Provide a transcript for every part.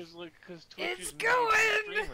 Cause like, cause Twitch It's is going!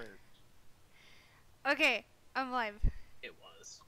Okay, I'm live. It was.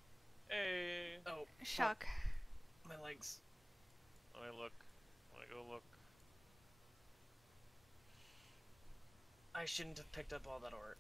Hey. Oh, Shock. my legs. Let me look. Let me go look. I shouldn't have picked up all that art.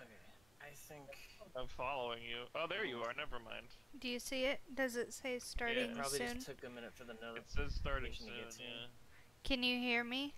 Okay, I think. I'm following you. Oh, there you are. Never mind. Do you see it? Does it say starting Yeah. Probably soon? just took a minute for the note. It says starting soon. to get to. Yeah. Can you hear me?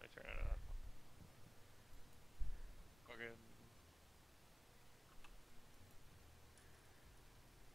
Let me turn it on. Okay.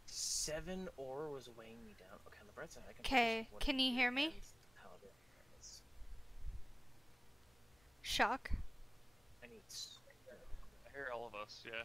Seven ore was weighing me down. Okay, on the bright side, I can. Okay, focus on what can you hear me? and how it is. Shock. I need. hear all of us. Yeah.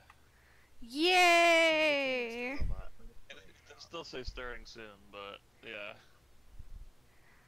Yay! robot. And it it still say starting soon, but yeah.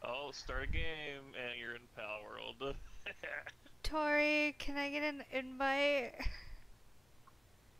Oh, start a game, and you're in Pal World. Tori, can I get an invite?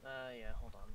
Uh, yeah, hold on.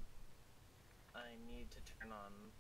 I need to turn on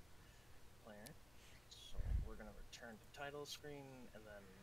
player. So we're gonna return to title screen and then.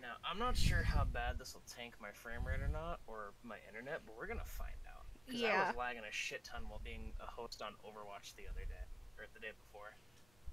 Now, I'm not sure how bad this will tank my frame rate or not, or my internet, but we're gonna find out. Because I was lagging a shit ton while being a host on Overwatch the other day, or the day before.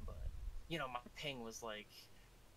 But, you know, my ping was like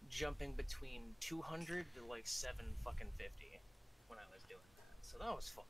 jumping between 200 to like 7 fucking 50 when I was doing that. So that was fun.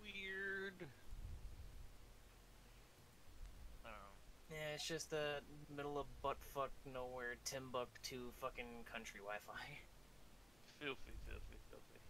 Weird. I don't know. Yeah, it's just the middle of buttfuck nowhere Timbuktu fucking country Wi-Fi. Filthy, filthy, filthy.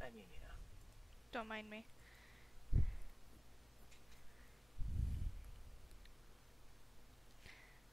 I mean, yeah. Don't mind me.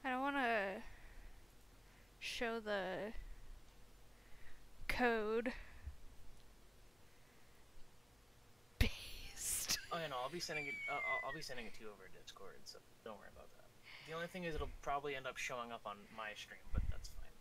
I don't want to show the code. Oh yeah, no, I'll be sending it. Uh, I'll, I'll be sending it to you over Discord, so don't worry about that. The only thing is, it'll probably end up showing up on my stream, but that's fine.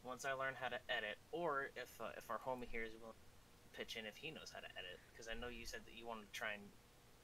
Once I learn how to edit, or if uh, if our homie here is willing to pitch in if he knows how to edit, because I know you said that you wanted to try and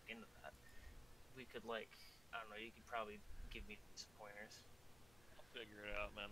get into that. We could like, I don't know, you could probably give me some pointers. I'll figure it out, man.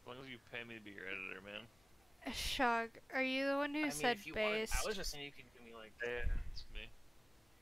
As long as you pay me to be your editor, man. Shock, are you the one who I mean, said if you? I was just saying you could give me like Yeah, it's me.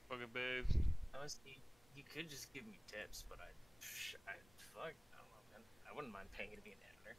Fucking based. I was you, you could just give me tips, but I, sh- I fuck, I don't know, man. I wouldn't mind paying you to be an editor.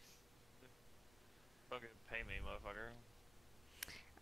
Fucking pay me, motherfucker.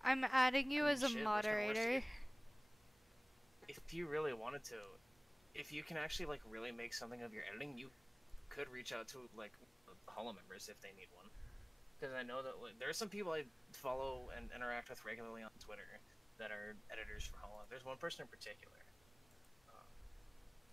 I'm adding you I mean, as a shit, what's gonna worse moderator. If you really wanted to, if you can actually like really make something of your editing, you could reach out to like the Holo members if they need one. Because I know that like, there are some people I follow and interact with regularly on Twitter that are editors for Holo. There's one person in particular. Uh,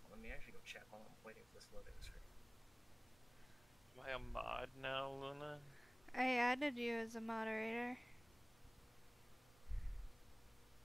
let me actually go check while I'm waiting for this loading screen. Am I a mod now, Luna? I added you as a moderator.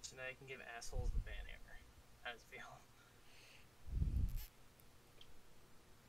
So now you can give assholes the ban hammer. How does it feel?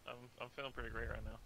I'm I'm feeling pretty great right now.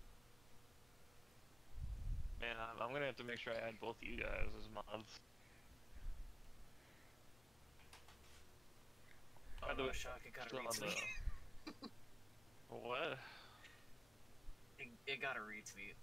Man, I'm, I'm gonna have to make sure I add both of you guys as mods. Oh By the no, way, shock! It got a still on retweet. the- what? It, it got a retweet.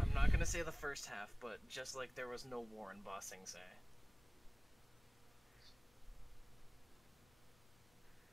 I'm not gonna say the first half, but just like there was no war in Ba Sing Se.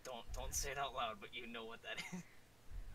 Don't don't say it out loud, but you know what that is.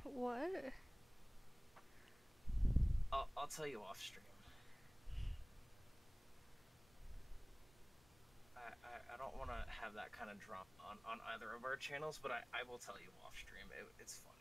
What? I'll I'll tell you off stream. I, I, I don't want to have that kind of drama on, on either of our channels, but I, I will tell you off stream. It, it's funny.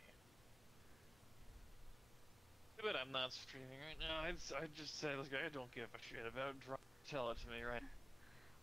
But I'm not streaming right now. I'd, I just said, like, I don't give a shit about drama. Tell it to me, right?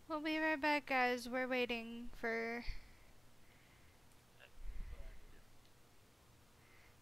We'll be right back, guys. We're waiting for.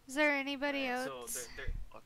Is there anybody Uh, else? So their, their,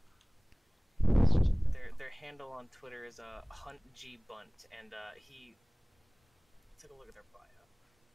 their handle on Twitter is uh, Hunt G Bunt, and uh, he took a look at their bio.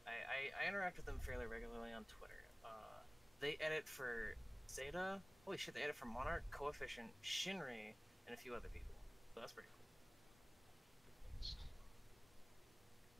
I, I, I interact with them fairly regularly on Twitter. Uh, they edit for Zeta. Holy shit! They edit for Monarch, Coefficient, Shinri, and a few other people. So that's pretty cool.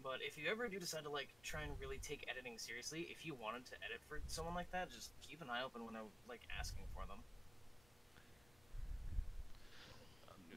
But if you ever do decide to like try and really take editing seriously, if you wanted to edit for someone like that, just keep an eye open when they're like asking for them.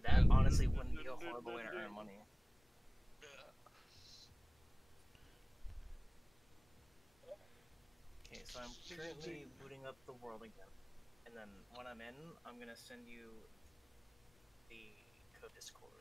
That honestly wouldn't be a horrible way to earn money. Okay, so I'm currently booting up the world again. And then when I'm in, I'm gonna send you the code Discord.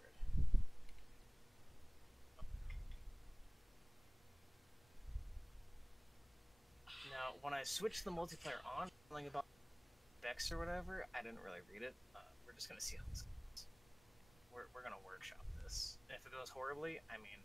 Now, when I switched the multiplayer on, something about Vex or whatever, I didn't really read it. Uh, we're just gonna see how this goes. We're, we're gonna workshop this. And if it goes horribly, I mean,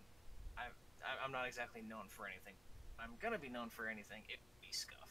I, I I'm not exactly known for anything. I'm gonna be known for anything. It would be scuff.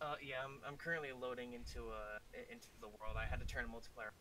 Uh, yeah, I'm, I'm currently loading into uh into the world. I had to turn multiplayer.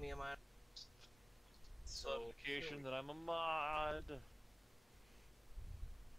Me and my so Notification that I'm a mod.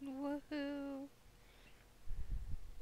Woohoo.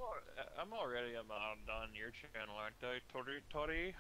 Well, I- I'm already a mod on your channel, aren't I, Tori? Tori?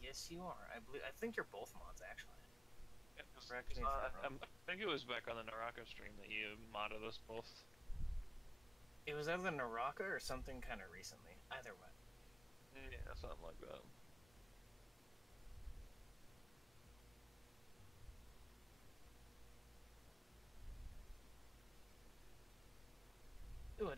yes, you are. I believe. I think you're both mods actually. Yeah, 'cause, Correct me if uh, I'm wrong. I'm- I think it was back on the Naraka stream that you modded us both. It was either Naraka or something kind of recently. Either way. Yeah, something like that.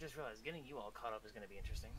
Just realized getting you all caught up is going to be interesting.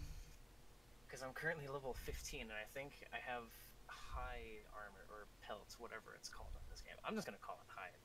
Because I'm currently level 15, and I think I have high armor, or pelts, whatever it's called in this game. I'm just going to call it high.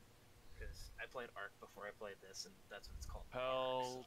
Because I played ARK before I played this, and that's what it's called. in ARK, so-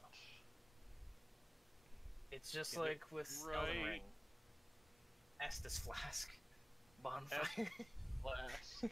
It's just Is it like with Elden? Ring. Estus Flask. Bonfire. Blast.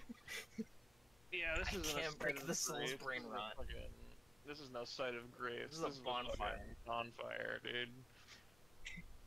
yeah, this I isn't can't break the soul's brain is rot. This is no sight of grace. This is a fucking bonfire. bonfire, dude.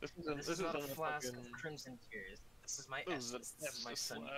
This isn't. this, This, is not a flask fucking, of crimson tears. This is my This is. This is my sun.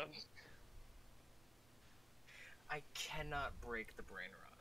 I cannot break the brain rot.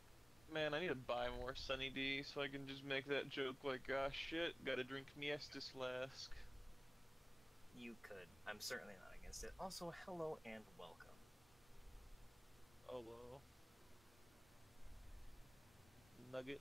Man, I need to buy more Sunny D so I can just make that joke like, ah, shit, gotta drink me Estus flask. You could. I'm certainly not against it. Also, hello and welcome. Hello. Nugget.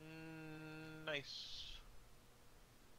Mm, nice.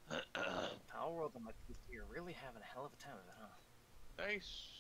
Power World and my PC are really having a hell of a time of it, huh? nice.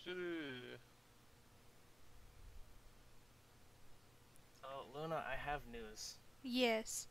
Oh, Luna, I have news. Yes.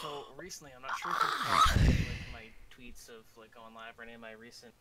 So recently, I'm not sure if you caught any, like my tweets of like going live or any of my recent,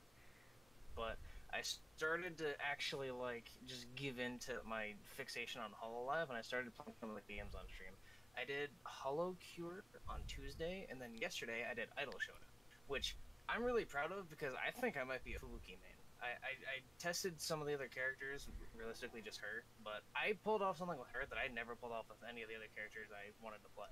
but I started to actually like just give in to my fixation on Hololive, and I started playing some of the games on stream. I did HoloCure on Tuesday, and then yesterday I did Idol Showdown, which I'm really proud of because I think I might be a Fubuki main. I, I, I tested some of the other characters, realistically just her, but I pulled off something with her that I never pulled off with any of the other characters I wanted to play.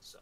So,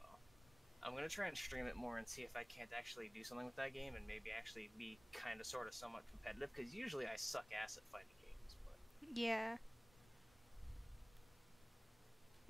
I'm gonna try and stream it more and see if I can't actually do something with that game and maybe actually be kind of, sort of, somewhat competitive. Because usually I suck ass at fighting games. But Yeah.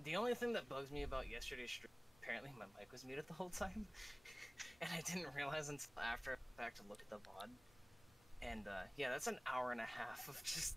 the only thing that bugs me about yesterday's stream, apparently my mic was muted the whole time, and I didn't realize until after I went back to look at the VOD. And uh, yeah, that's an hour and a half of just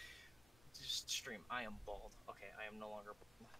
just stream. I am bald. Okay, I am no longer bald.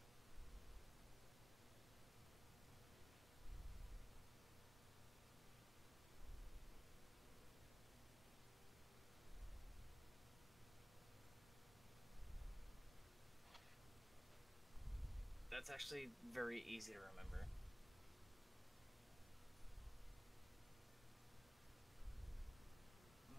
That's actually very easy to remember.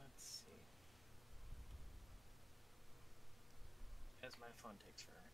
Let's see. As my phone takes forever.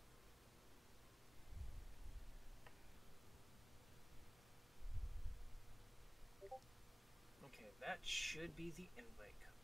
Okay, that should be the invite code.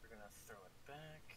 We're gonna throw it back.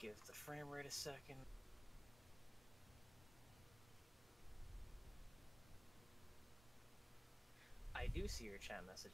Give the frame rate a second. I do see your chat message.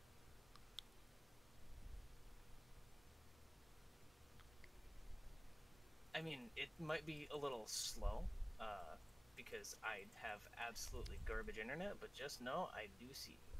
I mean, it might be a little slow, uh, because I have absolutely garbage internet, but just know I do see you.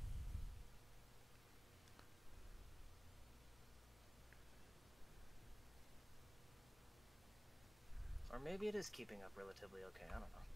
Or maybe it is keeping up relatively okay, I don't know.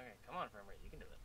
Okay, come on, frame rate, you can do it.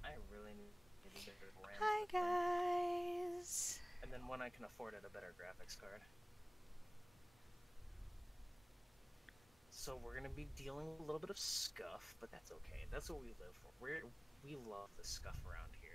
I really need to get rid of RAM. Hi for the thing. guys. And then when I can afford it, a better graphics card. So we're gonna be dealing with a little bit of scuff, but that's okay. That's what we live for. We're we love the scuff around here.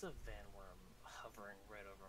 That's a Vanwyrm hovering right over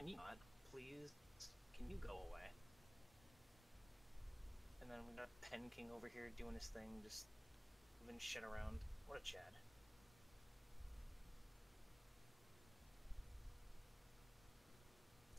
you not, please? Can you go away? And then we got Penking over here doing his thing, just moving shit around. What a Chad.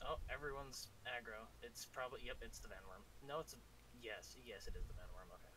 Oh, everyone's aggro. It's probably yep, it's the Vanwyrm. No, it's a yes, yes, it is the Vanwyrm. Okay,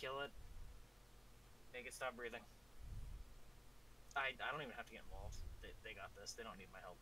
kill it. Make it stop breathing. I I don't even have to get involved. They they got this. They don't need my help.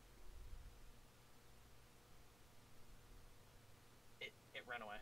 It it ran away.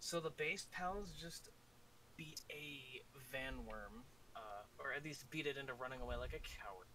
So the base pals just beat a Vanwyrm, uh, or at least beat it into running away like a coward.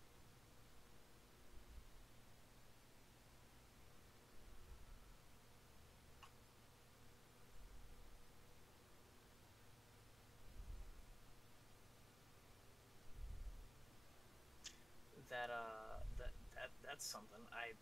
That uh, that that that's something. I,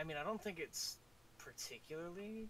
I mean, I don't think it's particularly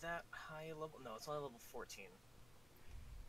that high level. No, it's only level fourteen.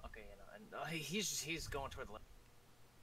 Okay, you know, and uh, he's just, he's going toward the left.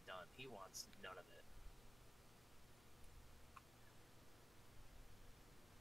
Done. He wants none of it.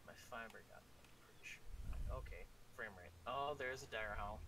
My fiber got pretty sure. Okay, frame rate. Oh, there's a Direhowl.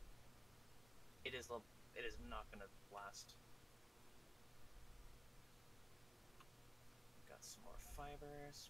It is level. It is not gonna last. Got some more fibers.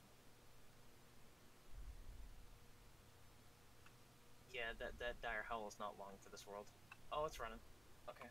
Yeah, that that Direhowl is not long for this world. Oh, it's running. Okay.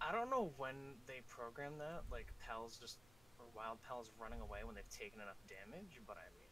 I don't know when they program that, like pals just or wild pals running away when they've taken enough damage, but I mean,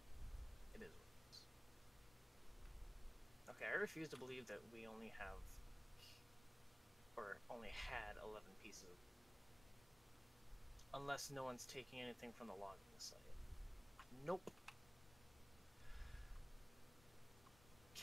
it is what it is. Okay, I refuse to believe that we only have or only had 11 pieces of unless no one's taking anything from the logging site. Nope.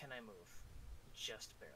Can I move? Just barely.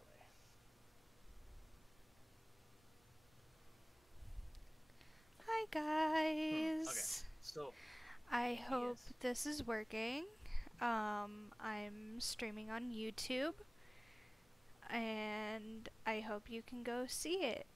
Hi guys. Hmm, guys. So, I hope Yes. this is working. Um, I'm streaming on YouTube, and I hope you can go see it.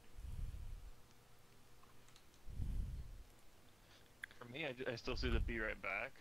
For me, I, I still see the be right back,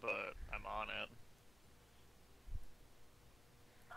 but I'm on it.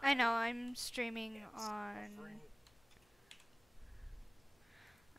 I know I'm streaming on.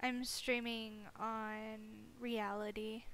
I'm streaming on reality.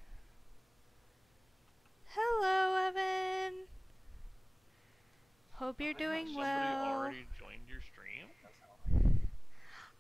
Hello, Evan. Hope you're doing well. already joined your stream?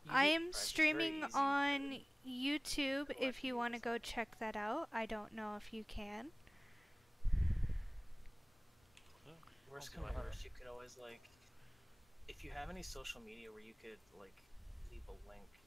I did- am right, it's very streaming on YouTube if you want to go check that out. I don't know if you can. Worst Also, come worst, you could always like, if you have any social media where you could like leave a link,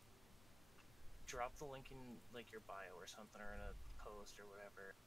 drop the link in like your bio or something or in a post or whatever.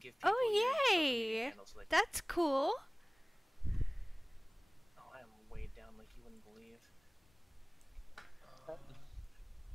Give people Oh, your social media yay! so That's cool. Oh, I am way down like you wouldn't believe. Um,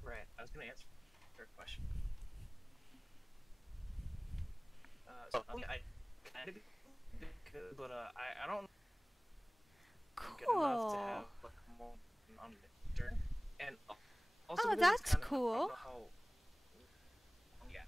right, I was gonna answer your question. Uh, so Oh. I but uh, I I don't to have Cool. like more on Twitter. And also Oh, that's kind of- cool. how- yeah,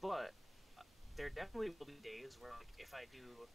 but uh, there definitely will be days where like if I do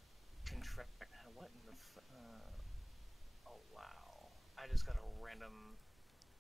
contract, what in the f- uh, oh wow, I just got a random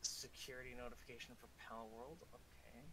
security notification for Pal World. Okay,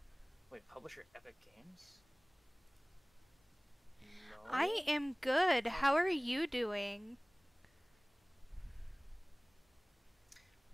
wait, publisher Epic Games. No. I am good. How are you doing?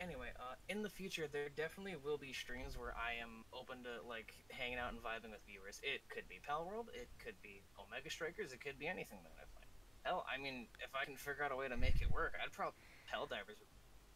Anyway, uh, in the future, there definitely will be streams where I am open to like hanging out and vibing with viewers. It could be Pal World, it could be Omega Strikers, it could be anything that I find. Hell, I mean, if I can figure out a way to make it work, I'd probably Hell Divers.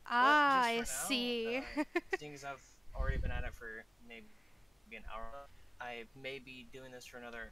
Ah, I now, see. uh, seeing as I've already been at it for maybe an hour, I may be doing this for another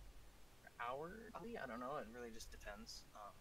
hour. probably. I don't know. It really just depends. Um,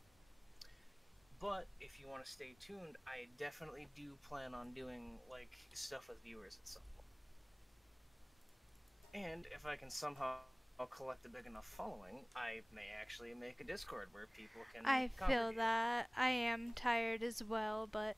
but if you want to stay tuned, I definitely do plan on doing like stuff with viewers at some point. And if I can somehow collect a big enough following, I may actually make a Discord where people can. I feel that. I am tired as well, but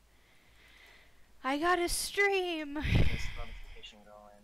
I gotta stream. Get this notification going.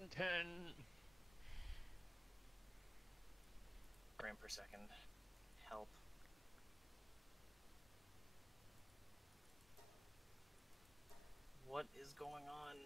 Uh, Ten. frame per second. Help. What is going on?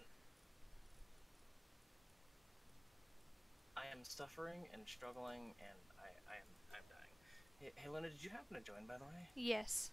I am suffering and struggling, and I, I am I'm dying. Hey, hey, Lena, did you happen to join, by the way? Yes.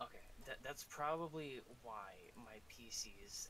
Okay, that that's probably why my PC's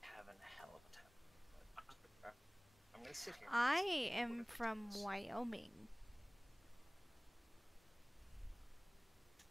having a hell of a time. Uh, I'm gonna sit here. I am from it is. Wyoming.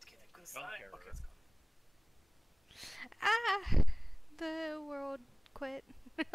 Can I go Don't outside? care. Okay, let's go. Ah! The world quit.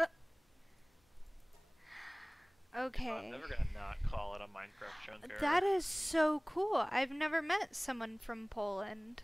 okay. I'm never gonna not call it a Minecraft chunk. That is so cool. I've never met someone from Poland.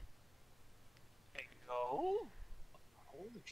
Hey, go.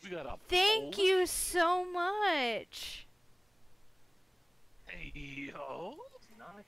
We got a. Thank Polish- you so much. Hey yo. Not.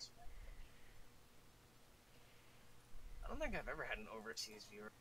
I don't think I've ever had an overseas viewer.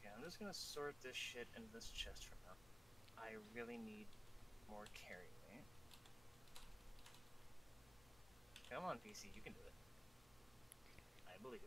Okay, I'm just gonna sort this shit into this chest for now. I really need more carry weight. Come on, PC, you can do it. I believe.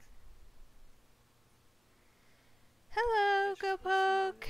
Hello, Go this is not Poke.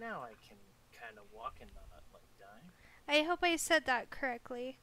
Now I can kind of walk and not like die. I hope I said that correctly.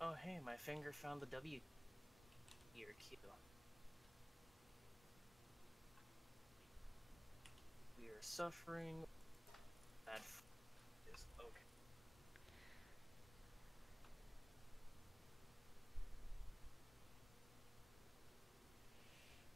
Oh hey, my finger found the W Q. We are suffering. That f- is okay.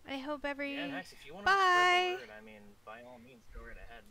I hope every. Yeah, Max, if you want to Bye. spread the word, I mean, by all means, go right ahead.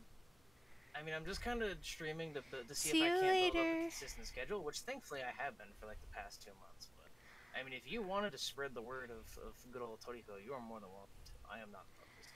I mean, I'm just kind of streaming to, to see, See if I can't build up a consistent schedule, which thankfully I have been for like the past two months. But I mean, if you wanted to spread the word of, of good old Toriko, you are more than welcome to. I am not opposed.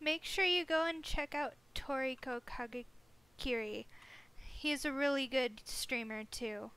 Make sure you go and check out Toriko Kagekiri. He's a really good streamer too.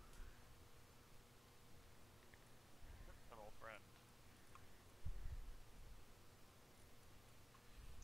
An old friend.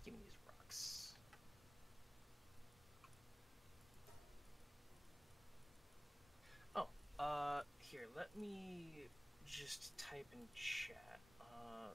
Give me these rocks. Oh, uh, here, let me just type in chat. Uh,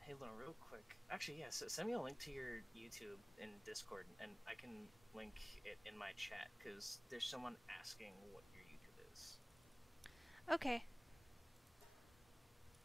hey, Luna, real quick. Actually, yeah, so send me a link to your YouTube in Discord, and I can link it in my chat, because there's someone asking what your YouTube is. Okay.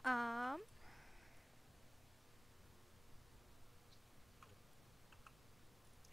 Um.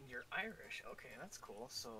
You're Irish. Okay, that's cool. So,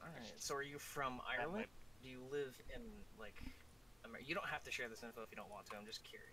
alright. So, are you from Ireland? Do you live in, like, Amer- you don't have to share this info if you don't want to. I'm just curious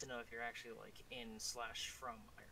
to know if you're actually, like, in slash from Ireland.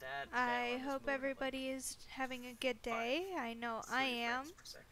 That I balance hope at, like, everybody is having a good five- day. I know I am. frames per second.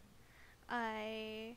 I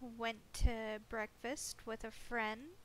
went to breakfast with a friend.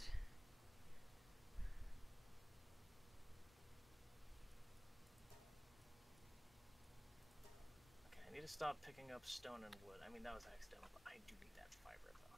to stop picking up stone and wood. I mean, that was accidental, but I do need that fiber, though.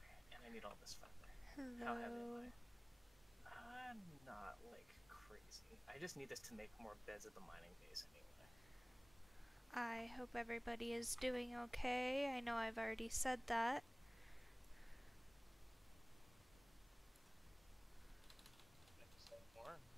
Okay, and I need all this fiber. Hello. How heavy am I? I'm not, like, crazy. I just need this to make more beds at the mining base anyway. I hope everybody is doing okay. I know I've already said that.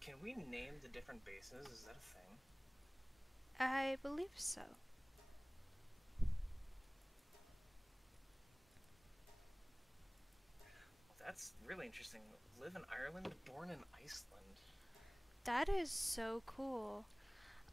Can we name the different bases? Is that a thing? I believe so. That's really interesting. Live in Ireland, born in Iceland. That is so cool.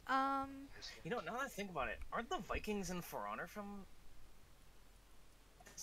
Um, You know, now that I think about it, aren't the Vikings in For Honor from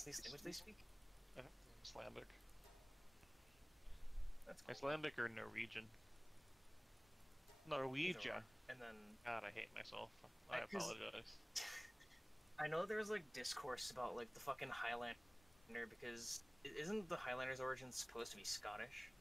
this language they speak? Icelandic. That's cool. Icelandic or Norwegian? Norwegia. And then God, I hate myself. I I- apologize. I know there's like discourse about like the fucking Highlander because isn't the Highlander's origin supposed to be Scottish?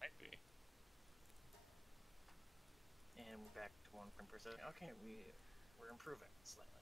Might be. And we're back to one frame per second. Okay, we we're improving slightly.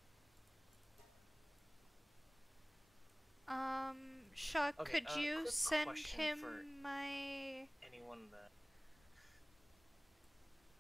um, Shaw, Okay, could uh, you send him for- my? Anyone that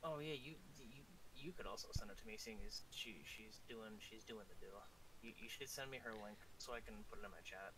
Oh yeah, you you you could also send it to me, seeing as she she's doing she's doing the deal. You you should send me her link so I can put it in my chat.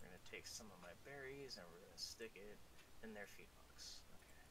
We're gonna take some of my berries and we're gonna stick it in their feed box. Okay.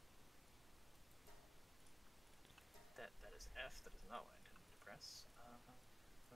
That that is F. That is not what I intended to press. Um,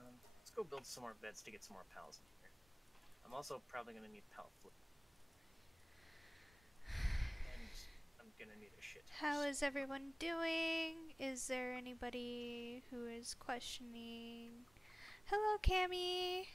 um, let's go build some more beds to get some more pals in here. I'm also probably gonna need pal fluid. And I'm gonna need a shit. How is everyone doing? Is there anybody who is questioning? Hello, Cammy.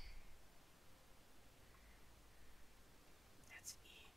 That's E.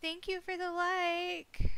Thank you for the like.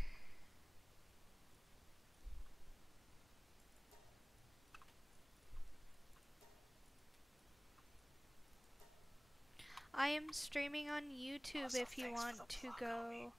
I am streaming on YouTube if you want to go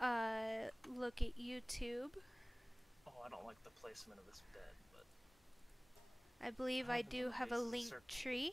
uh look at YouTube. Oh, I don't like the placement of this bed, but I believe I I do have a link tree.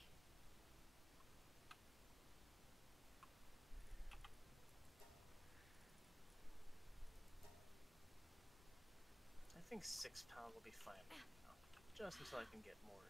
I think six pounds will be fine. for now, Just until I can get more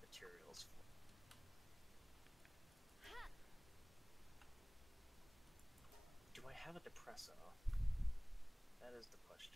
materials for. Do I have a depresso? That is the question.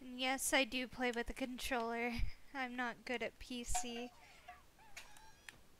And yes, I do play with a controller. I'm not good at PC.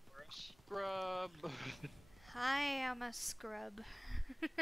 We're a scrub. I am a scrub.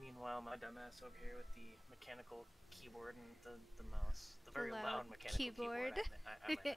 Meanwhile, my dumbass over here with the mechanical keyboard and the, the mouse. The very Loud loud, mechanical keyboard. keyboard. I, I, I might add.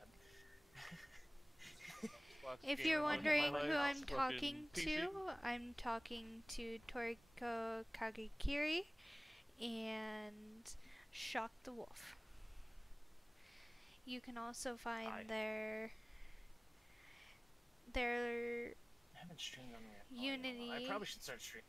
If you're Gamer all my wondering who I'm talking to, I'm talking to Toriko Kagekiri and Shock the Wolf. You can also find Hi. their their I haven't streamed on yet. Oh, you know what, Unity. I probably should start streaming.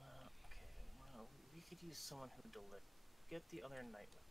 Uh, okay, well, we could use someone who deliver. Get the other night. She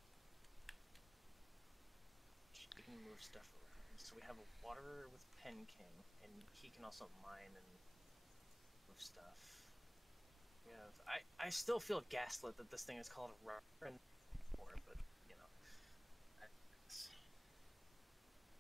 can move stuff around. So we have a waterer with Penking, and he can also mine and move stuff. We have. I I still feel gaslit that this thing is called for, but you know. I,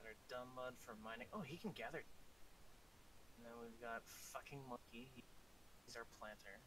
that dumb mud for mining. Oh, he can gather. And then we've got fucking monkey. He's our planter.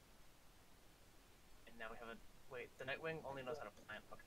And now we have a wait. The Nitewing only knows how to plant. Okay.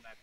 Back.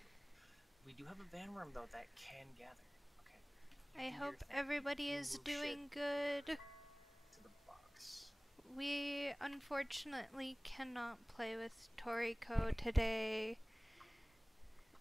We do have a Vanwyrm though that can gather. Okay. I Do hope everybody is doing good. to the box. We unfortunately cannot play with Toriko today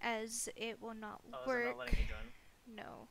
as it will not Oh, is it work. not letting me join? No.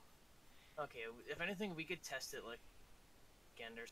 Okay, if anything, we could test it like Gander.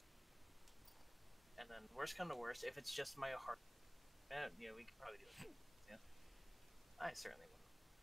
And then worst come to worst, if it's just my heart, yeah, we could probably do it. Yeah, I certainly would.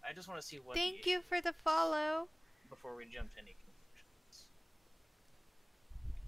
I just want to see what. Thank you for the follow. Before we jump to any conclusions,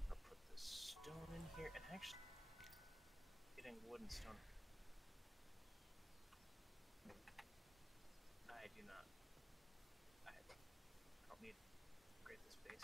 I'll put the stone in here, and actually, getting wood and stone. I do not. I don't need to upgrade this base.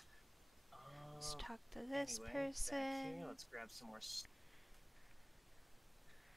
Let's Um, talk to this Anyway, person. let's grab some more.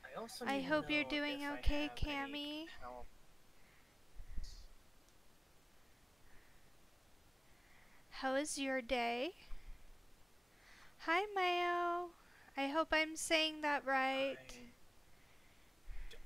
I I also I hope you're doing okay, Cammy. pal- How is your day? Hi, Mayo. I hope I'm saying that right. I don't.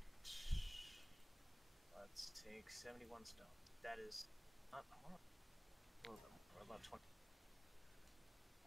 Let's take 71 stone. That is not I want a little bit more, about 20.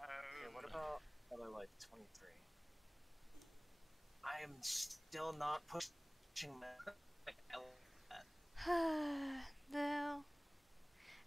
Okay, what um. about another like 23? I am still not pushing that. Like, ele- no.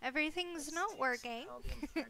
Everything's not working.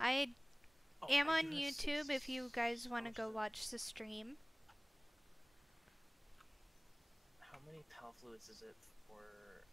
I Oh, am I on YouTube if you guys oh, want to go watch the stream. How many pal fluids is it for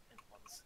in one set?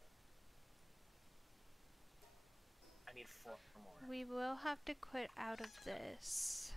I need four more. We will have to quit out of this.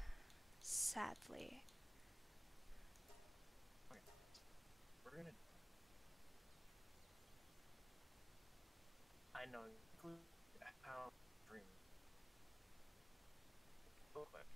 Sadly. We're gonna. I know how dream. Real quick.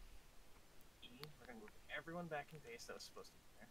E. We're gonna move everyone back in base that was supposed to be there.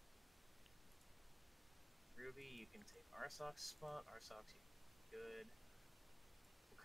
Ruby, you can take Arsox's spot. Arsox's good.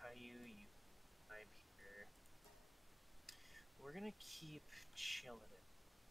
Caillou, you here. We're gonna keep chilling it.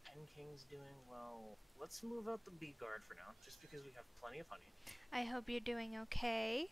Penking's doing well. Let's move out the Beegarde for now, just because we have plenty of honey. I hope you're doing okay.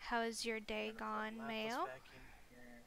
How is your day gone, put Lapis Mail? back in here.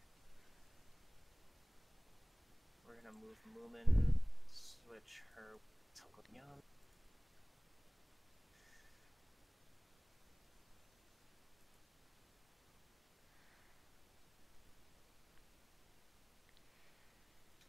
We're gonna move Moomin, switch her to Young.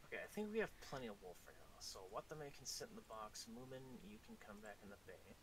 Okay, I think we have plenty of wolf for now. So what the man can sit in the box. Moomin, you can come back in the bay.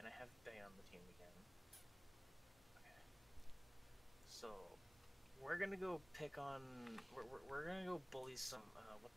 And I have Bay on the team again. Okay. So we're gonna go pick on. We're, we're, we're gonna go bully some uh, what,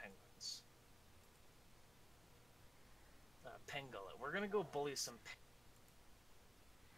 penguins. Uh, Pengullet. We're gonna go bully some.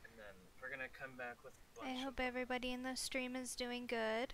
And then we're gonna come back with. I hope everybody in the stream is doing good.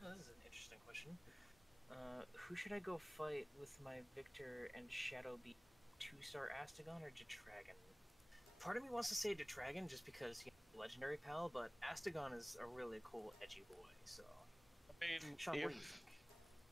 Oh, this is an interesting question. Uh, who should I go fight with my Victor and Shadowbeak two star Astegon or Jetragon? Part of me wants to say Jetragon just because you know, legendary pal, but Astegon is a really cool edgy boy. So, I mean, Sean, if what do you think?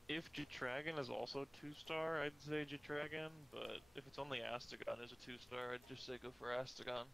if Jetragon is also two star, I'd say Jetragon. But if it's only Astegon is a two star, I'd just say go for Astegon.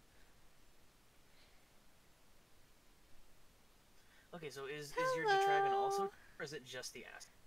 Okay, so is is your Jetragon also, or is it just the Astegon?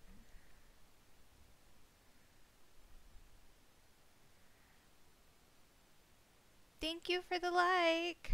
Thank you for the like.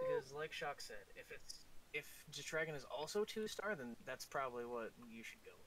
Because, like Shock said, if it's if Dragon is also two star, then that's probably what you should go with,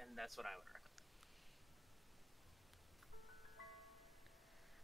and that's what I would recommend.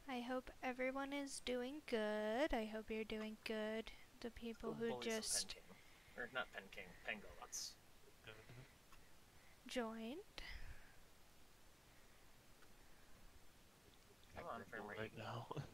I hope everyone is doing good. I hope you're doing good. The people Go who just or not Pen King, Pengullets. Mm-hmm. joined. Come on, Active Infirmary. right now.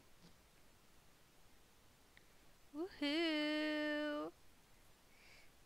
Woohoo!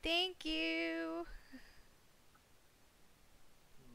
Thank you.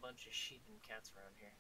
Bunch of sheep and cats around here.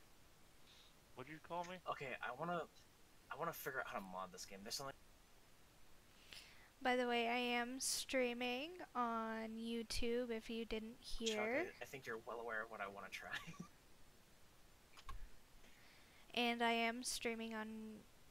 What'd you call me? Okay, I wanna, I wanna figure out how to mod this game. There's something. By the way, I am streaming on YouTube if you didn't Chuck, hear. I, I think you're well aware of what I want to try. And I am streaming on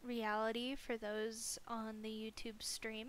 reality for those on the YouTube stream.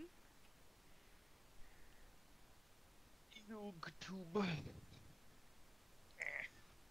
YouTube.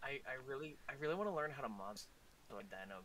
I, I really, I really want to learn how to mod so a dino.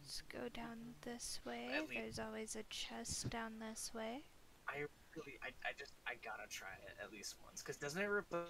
Let's go down this way. There's always a chest down this way. I really, I, I just, I gotta try it at least once. Cause doesn't it replace?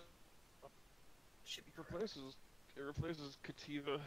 Should be It correct. replaces it replaces Kativa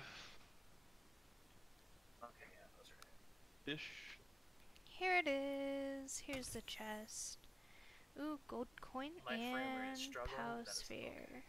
Okay, yeah, those are right. Here it is. Here's the chest. Ooh, gold coin My and is pow that is okay. sphere.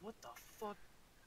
What the fuck?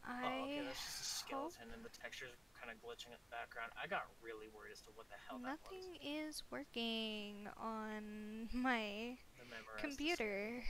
I oh, okay, that's just a skeleton, and the texture's kind of glitching in the background. I got really worried as to what the hell that was. nothing is working on my The Memorize the computer.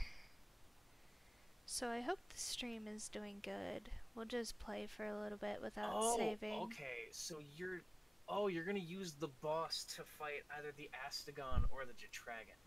So I hope the stream is doing good. We'll just play for a little bit without oh, saving. okay. So you're, oh, you're gonna use the boss to fight either the Astegon or the Jetragon.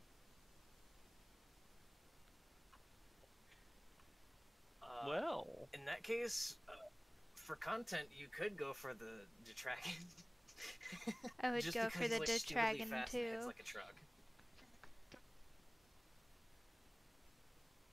Well, in that case, uh, for content, you could go for the Jetragon. I would Just go for the like, stupidly Dragon too. hits like a truck.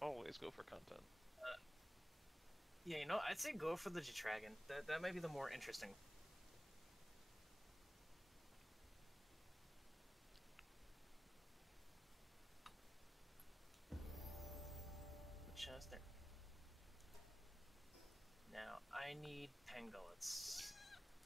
always go for content. Yeah, you know, I'd say go for the Jetragon. That that might be the more interesting. Chest there. Now I need Pengullets,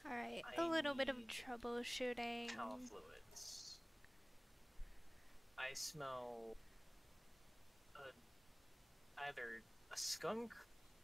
Alright, a little bit of troubleshooting. cow fluids. I smell a, either a skunk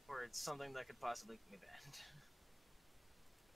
or it's something that could possibly get me banned.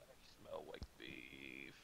I smell like beef.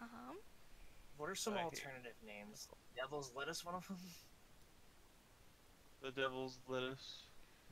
Um, What are some I hate- alternative names? Devil's lettuce, one of them. The devil's lettuce,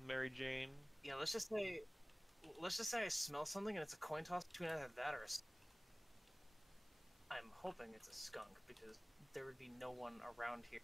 Mary Jane. Yeah, let's just say, let's just say I smell something and it's a coin toss between either that or a. I'm hoping it's a skunk because there would be no one around here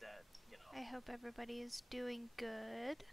that you know. I hope everybody is doing good.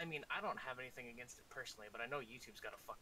I mean, I don't have anything against it personally, but I know YouTube's got a fuck.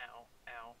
Ow, ow,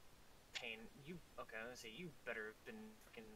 pain. You okay? Let's see. You better have been fucking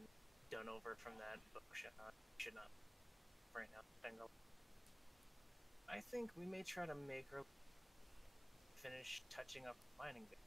done over from that. But should not, should not. Right now. I think we may try to make her finish touching up the mining bit,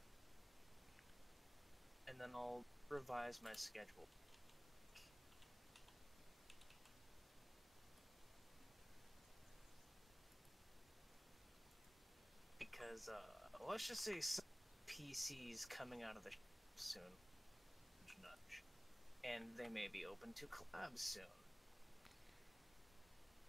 and then I'll revise my schedule. because uh, let's just say some PCs coming out of the soon, and they may be open to collabs soon.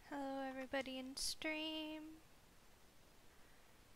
Hello, everybody in stream.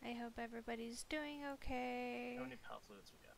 I hope everybody's doing okay. How many pal fluids we got?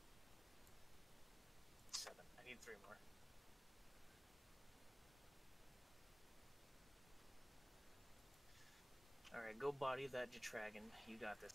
Seven. I need three more. All right, go body that Jetragon. You got this.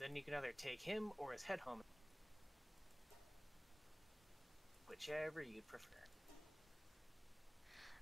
Then you can either take him or his head home. Whichever you'd prefer.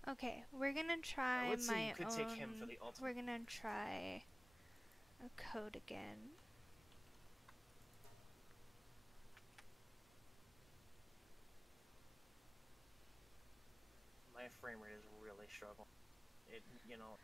Okay, we're gonna try let's my you could own. take him for the ultimate. We're gonna try a code again. My frame rate is really struggling. It, you know,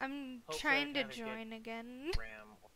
I'm trying to join again. RAM.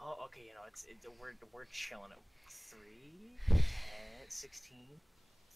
Oh, okay, you know, it's it, we're we're chilling at 3, 10, 16,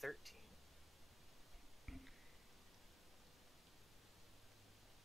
13. I'm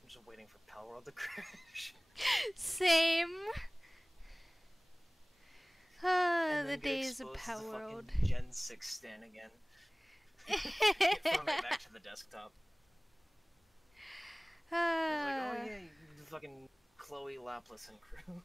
just waiting for Power Palworld to crash. Same. Ah, the days of Palworld. Gen 6 stand again. Get thrown right back to the desktop. It's like, Ah, oh yeah, fucking Chloe Lapis and crew.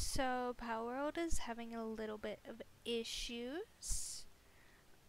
So Palworld is having a little bit of issues. It's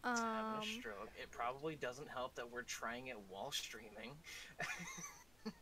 Um, having a stroke. It probably doesn't help that we're trying it while streaming.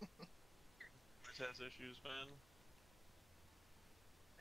This has issues, man.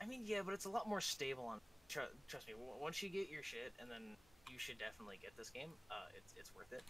I mean, yeah, but it's a lot more stable on. Tr- trust me, w- once you get your shit, and then you should definitely get this game. Uh, it's it's worth it.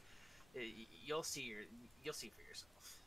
Y- y- You'll see your you'll see for yourself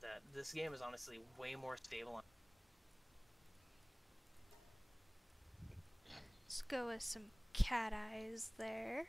that this game is honestly way more stable. On- Let's go with some cat eyes there.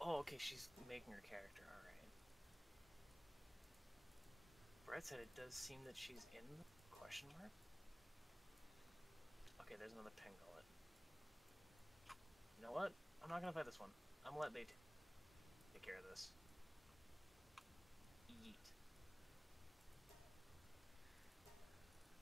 Oh, okay, she's making her character, alright. Brett said it does seem that she's in the question mark. Okay, there's another pangolin. You know what? I'm not gonna fight this one. I'm gonna let they take care of this. Yeet.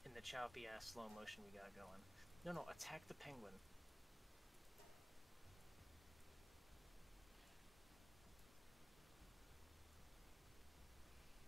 In the choppy ass slow motion we got going. No, no, attack the penguin.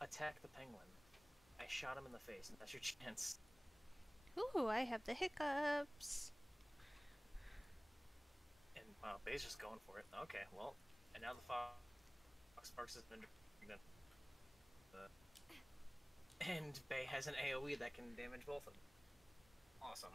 Attack the penguin. I shot him in the face, and that's your chance. Ooh, I have the hiccups. And wow, Bay's just going for it. Okay, well, and now the fox Sparks has been. Uh, and Bay has an AoE that can damage both of them. Awesome.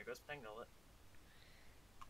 There goes Pengullet.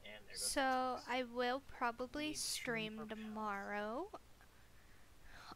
And there goes So. I will probably stream tomorrow.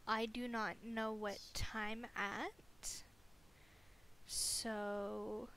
I do not know what time at. So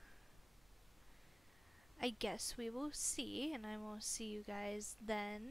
I guess we will see and I will see you guys then,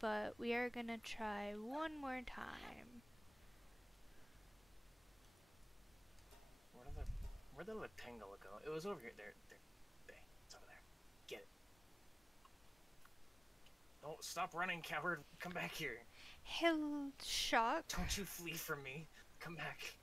but we are going to try one more time. Where did the Pengullet go? It was over here. There, there, Bay. It's over there. Get it. Don't stop running, coward. Come back here. Hell shock. Don't you flee from me. Come back.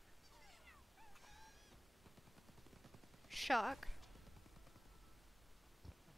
Shock.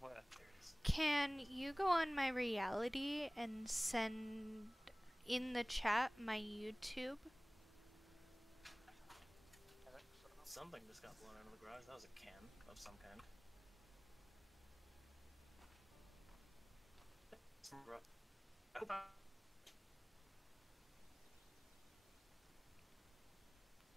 What? There it is. Can you go on my reality and send in the chat my YouTube? Something just got blown out of the garage. That was a can of some kind. Some rough- I hope I- That was kind of a thing. Is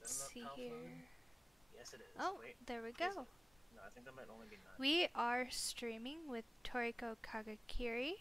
Let's see here. Yes, it is. Oh, Wait, there we go. No, I think that might only be nine. We are streaming with Toriko Kagekiri. Shit,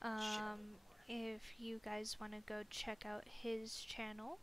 I don't Um, if you guys want to go check out his channel,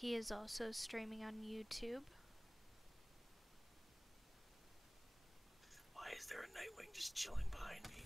he is also streaming on YouTube. Why is there a Nitewing just chilling behind me?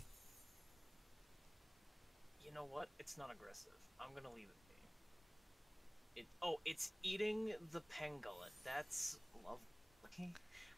You know what? It's not aggressive. I'm gonna leave it be. It oh, it's eating the pangolin. That's lovely.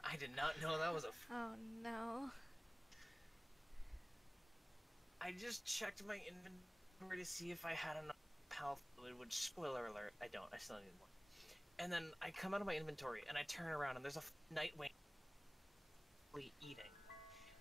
I did not know that was a. F- Oh no. I just checked my inventory to see if I had enough fluid. Which spoiler alert, I don't. I still need more. And then I come out of my inventory and I turn around and there's a f- Nitewing eating.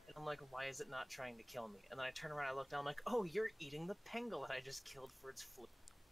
And I'm like, why is it not trying to kill me? And then I turn around, I look down, I'm like, oh, you're eating the pangolin I just killed for its flu.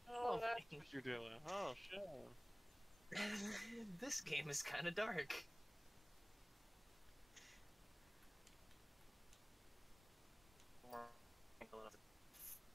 Oh, oh that's what you're doing. Oh, shit. this game is kind of dark.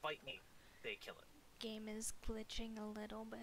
Fight me, they kill it. Game is glitching a little bit.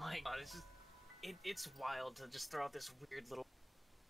My god, it's just, it, it's wild to just throw out this weird little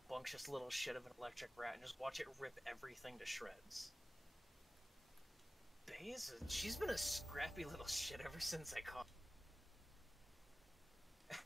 bunctious little shit of an electric rat and just watch it rip everything to shreds. A, she's been a scrappy little shit ever since I caught.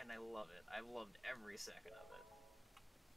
and I love it. I've loved every second of it.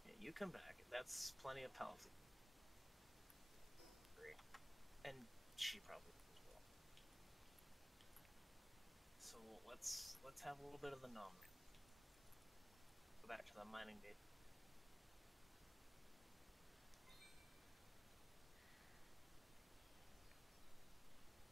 Yeah, you come back. That's plenty of pal. And she probably as well. So let's let's have a little bit of the nom. Go back to the mining bit.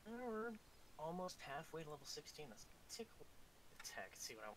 We're almost halfway to level 16. Let's take a look at the tech, see what I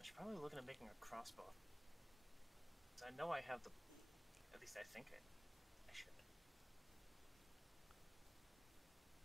I should probably looking at making a crossbow. 'Cause I know I have the. At least I think I. I should.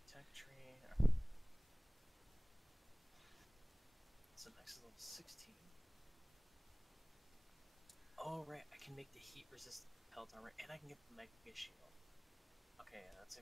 Tech tree. So next is level 16. Oh right, I can make the heat resistant pelt armor, and I can get the mega shield. Okay, that's.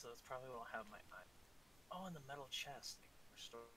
So that's probably what I'll have my eye. Oh, and the metal chest restore.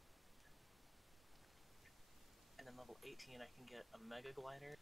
And then level 18, I can get a mega glider.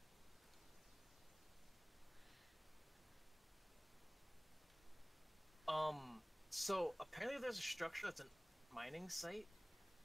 Um, so apparently there's a structure that's a mining site.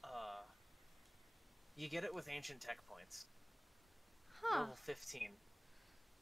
Uh, you get it with ancient tech points. Huh, Level 15.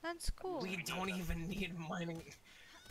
that's cool. We don't even need mining.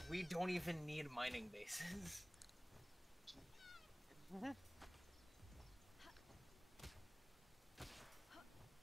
We don't even need mining bases.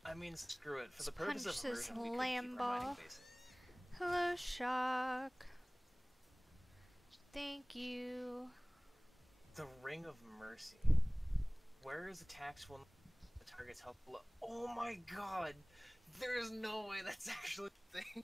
I mean, screw it. For the purpose punch of this immersion, we could keep our mining ball. base. Hello, Shock. Thank you. The Ring of Mercy. Whereas attacks will the target's health below. Oh my god! There's no way that's actually a thing.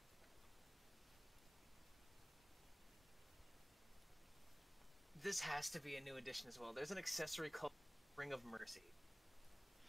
This has to be a new addition as well. There's an accessory called Ring of Mercy.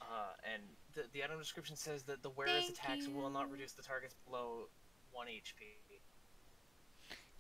Uh, and the, the item description says that the wearer's Thank attacks will not reduce the target's below 1 HP.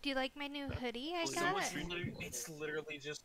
Do you like my new hoodie I So So got? what's it's, your- lit- it's literally just.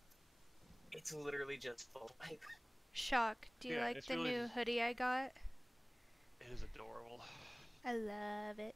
It's literally just full pipe. Shock. Do you Yeah, like the really new just- hoodie I got? It is adorable. I love it.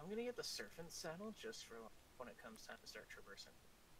I'm gonna get the Surfent saddle just for when it comes time to start traversing.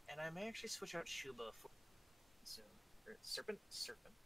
And I may actually switch out Shuba for soon. Or Surfent? Surfent.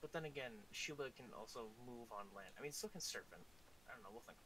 But then again, Shuba can also move on land. I mean, so can Surfent. I don't know, we'll think.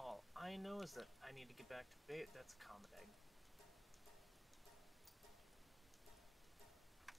All I know is that I need to get back to bait. That's a common egg.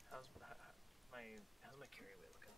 How's how, how- my how's my carry weight looking?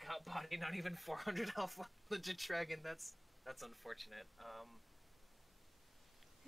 Got body, not even 400 health. Legit dragon. That's that's unfortunate. Um,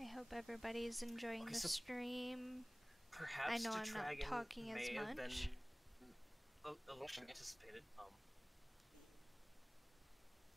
I hope everybody's enjoying Okay, the so- stream. perhaps I know I'm not talking as much. been a, a little anticipated. Um,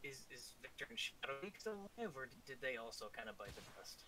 is is Victor and Shadow still alive, or did they also kind of bite the dust?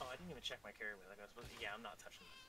Oh, I didn't even check my carry weight like I was supposed to. Yeah, I'm not touching that.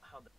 How the...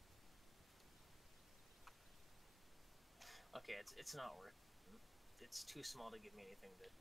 Okay, it's it's not worth it. It's too small to give me anything that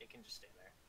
it can just stay there.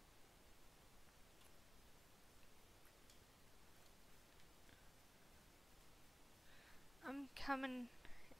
I'm coming.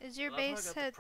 Is your Love how I base at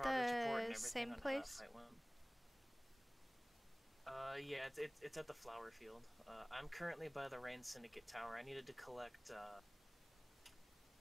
and the same on how that place? Uh, yeah, it's, it's, it's at the flower field. Uh, I'm currently by the Rayne Syndicate Tower. I needed to collect uh,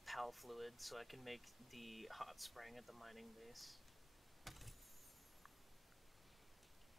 PAL fluid so I can make the hot spring at the mining base.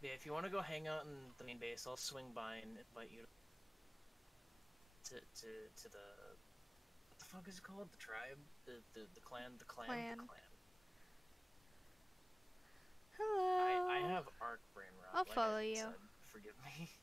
Yeah, if you want to go hang out in the main base, I'll swing by and invite you to to to the fuck is it called? The tribe, the the, the clan, the clan, Clan. the clan. Hello. I, I have ARK brain rot. I'll like follow you. said. Forgive me.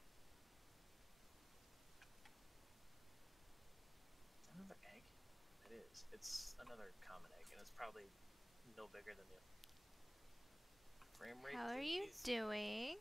Another egg? It is. It's another common egg, and it's probably no bigger than the other. Frame rate. How are you doing?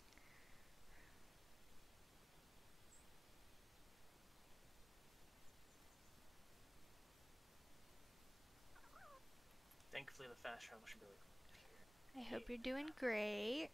Thankfully, the fast travel should be like here. I hope you're doing great.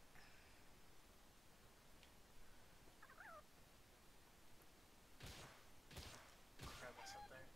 up there.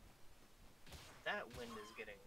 That wind is getting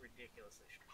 ridiculously strong.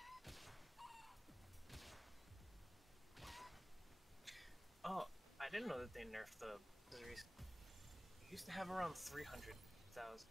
Oh, I didn't know that they nerfed the. It used to have around three hundred thousand,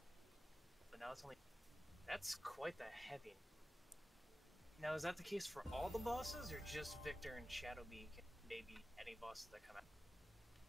but now it's only. That's quite the heavy. Now, is that the case for all the bosses, or just Victor and Shadowbeak, and maybe any bosses that come out?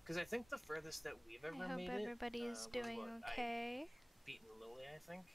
Because I think the furthest that we've ever I hope made it, everybody uh, is doing what, I- okay. beaten Lily, I think.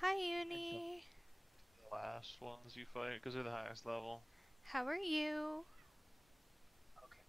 Hi, Uni. The last ones you fight because they're the highest level. How are you? Okay.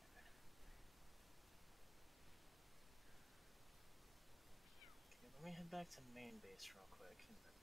Okay, let me head back to main base real quick and then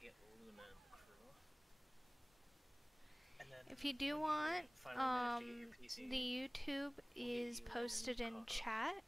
get Luna and the crew. And then If you do want, finally manage to get um, the YouTube is posted in chat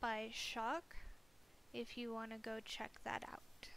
by Shock if you want to go check that out.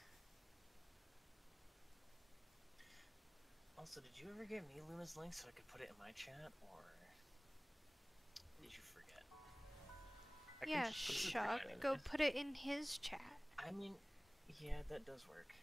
Also, did you ever give me Luna's link so I could put it in my chat, or did you forget? I yeah, just put it in Shock, go put it in his chat. I mean, yeah, that does work.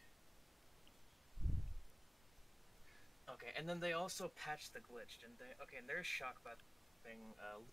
Okay, and then they also patched the glitch, didn't they? Okay, and there's Shock about thing. Uh,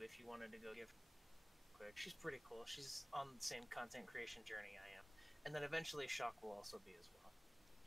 if you wanted to go give quick, she's pretty cool. She's on the same content creation journey I am, and then eventually Shock will also be as well.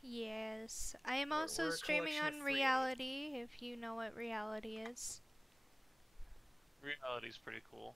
Yes. I am We're- also we're streaming on reality, if you know what reality is. Reality's pretty cool.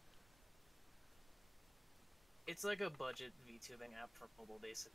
It's like a budget VTubing app for mobile basic.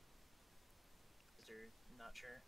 Is you're not sure.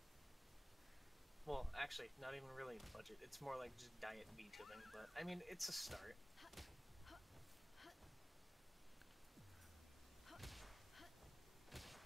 Well, actually, not even really budget. It's more like just diet VTubing, but I mean, it's a start.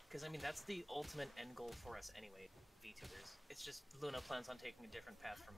Because I mean, that's the ultimate end goal for us anyway, VTubers. It's just Luna plans on taking a different path from.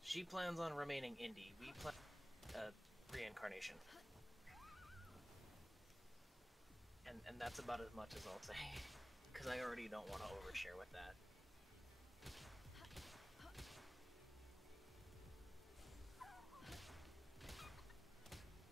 She plans on remaining indie. We plan uh, reincarnation. And and that's about as much as I'll say, because I already don't want to overshare with that.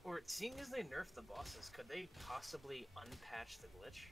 Or seeing as they nerfed the bosses, could they possibly unpatch the glitch?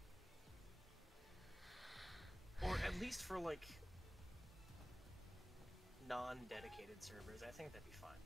Or at least for like non-dedicated servers, I think that'd be fine.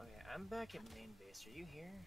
Okay, I'm back at main base. Are you here?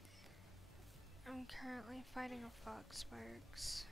I'm currently fighting a Foxparks.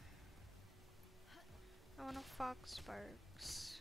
I want a Foxparks.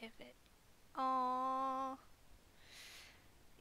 If it. Oh.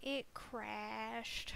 It crashed.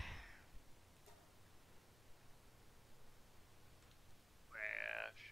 Crash.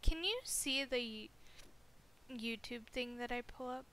Can you see the YouTube thing that I pull up?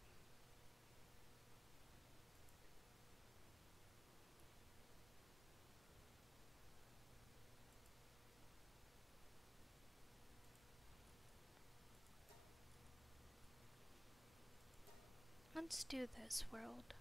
Let's do this world.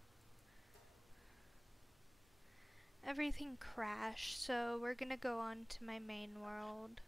Everything crashed, so we're gonna go on to my main world.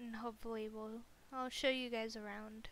And hopefully we'll I'll show you guys around.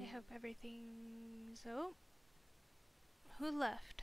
I hope everything's oh who left?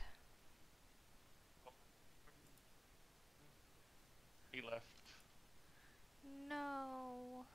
He left. No.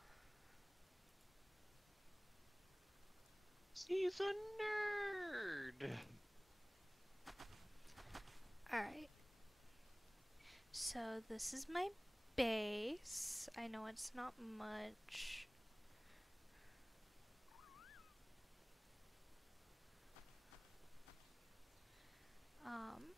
He's a nerd. Alright. So this is my base. I know it's not much. Um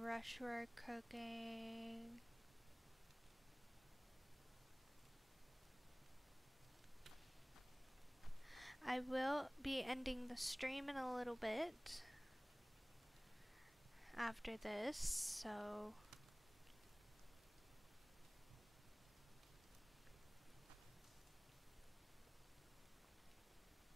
rushwork cooking. I will be ending the stream in a little bit after this, so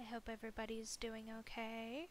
I hope everybody's doing okay.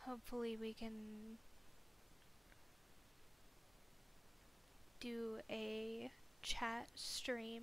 Hopefully we can do a chat stream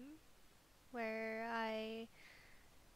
where I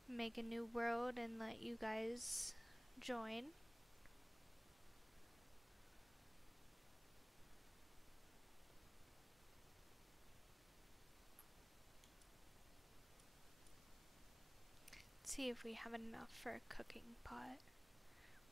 make a new world and let you guys join. See if we have enough for a cooking pot.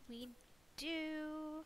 We do.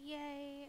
Yay.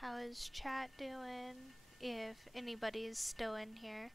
How is chat doing? If anybody's still in here.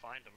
find him.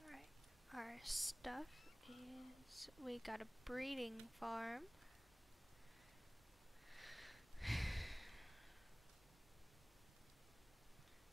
All right, our stuff is we got a breeding farm.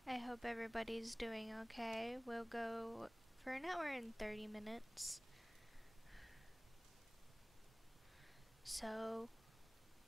I hope everybody's doing okay. We'll go for an hour and 30 minutes. So,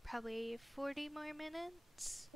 probably 40 more minutes.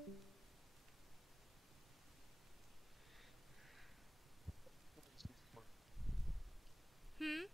Hmm?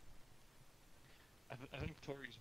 I, th- I think Tori's.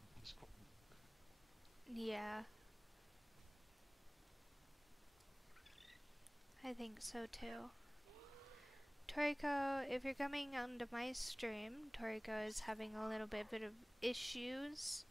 Yeah. I think so too. Toriko, if you're coming onto my stream, Toriko is having a little bit of issues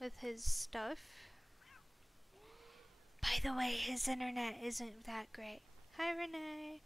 with his stuff. By the way, his internet isn't that great. Hi Renee.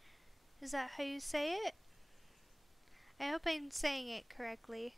Is that how you say it? I hope I'm saying it correctly.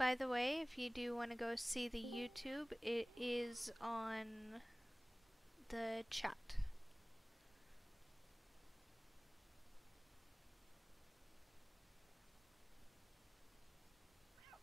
By the way, if you do want to go see the YouTube, it is on the chat.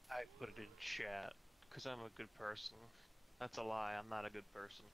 I put it in chat because I'm a good person. That's a lie. I'm not a good person.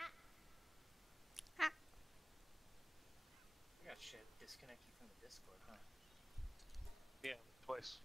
Ah. Ah. I got shit disconnect you from the Discord, huh? Yeah, twice.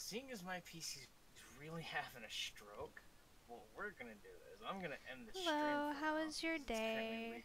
Seeing as my PC's really having a stroke, what we're gonna do is I'm gonna end the stream. Hello, how was your day?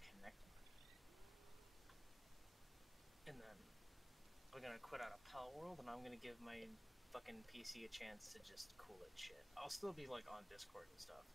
And then we're gonna quit out of Palworld, and I'm gonna give my fucking PC a chance to just cool its shit. I'll still be like on Discord and stuff,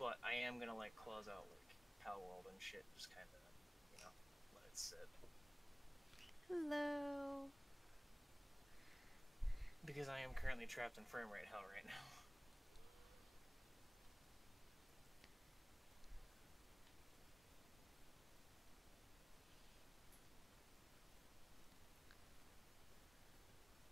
but I am gonna like close out like Palworld and shit, just kind of, you know, let it sit. Hello. Because I am currently trapped in frame rate hell right now.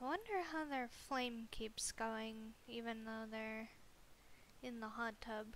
I wonder how their flame keeps going, even though they're in the hot tub.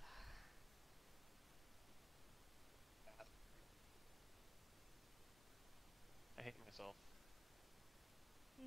I hate myself.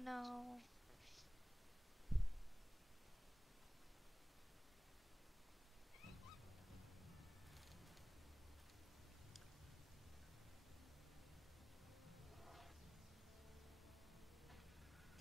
No.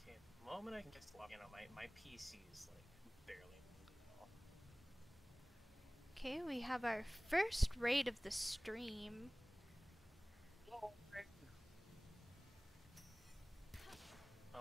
Okay, the moment I can just log in on my my PC is like barely moving at all. Okay, we have our first raid of the stream.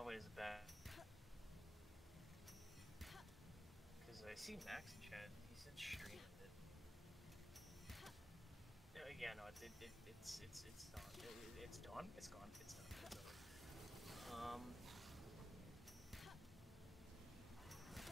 Always bad. Because I see Max in chat. He said stream yeah, no, it, it, it, it's it's it's it- it's done. It's gone. It's done. It's over. Um,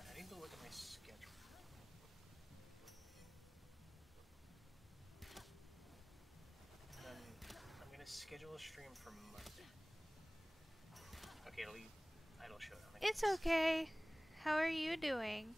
I need to look at my schedule. And then I'm gonna schedule a stream for. Okay, it'll be Idol Showdown. I It's okay. How are you doing?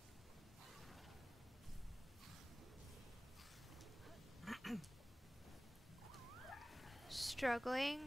Struggling?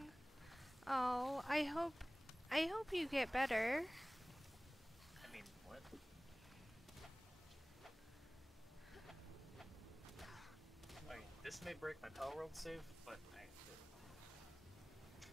Oh, I hope I hope you get better. I mean, what? Okay, this may break my Palworld save, but I.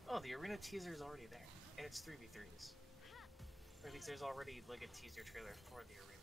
Oh, the arena teaser is already there, and it's three v threes. Or at least there's already like a teaser trailer for the arena.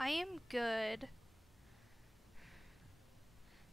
I am good.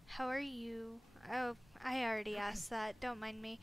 How are you? Oh, I already asked that. Don't mind me.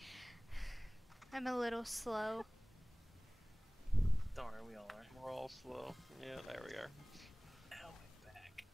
I'm a little slow. Don't worry, we all are. We're all slow. Yeah, there we are. Ow, my back.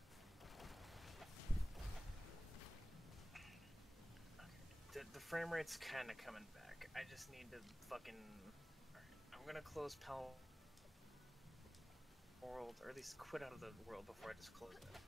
Okay. The, the frame rate's kind of coming back. I just need to fucking. Alright, I'm gonna close Pal World, or at least quit out of the world before I just close it.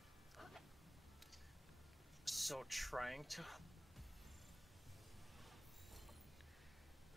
So trying to.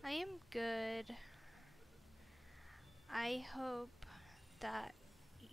I am good. I hope that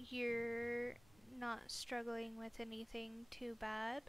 you're not struggling with anything too bad.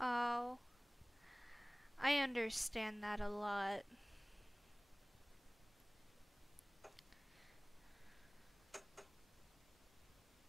Oh, I understand that a lot.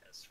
Yes,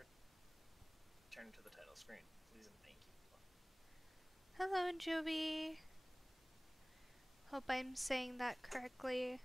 return to the title screen, please and thank you. Hello, Joby. Hope I'm saying that correctly.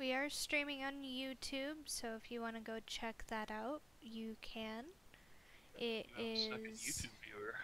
We are streaming on YouTube, so if you want to go check that out, you can. It I'm a is YouTube viewer.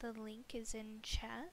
the link is in chat.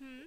Hmm.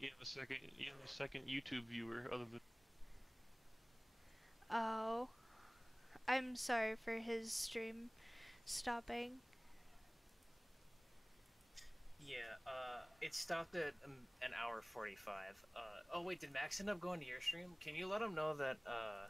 You have a second. You have a second YouTube viewer other than. Oh, I'm sorry for his stream stopping. Yeah, uh, it stopped at um, an hour 45. Uh, oh wait, did Max end up going to your stream? Can you let him know that, uh,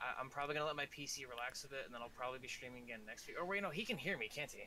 I- I'm probably gonna let my PC relax a bit and then I'll probably be streaming again next week. Or wait, no, he can hear me, can't he?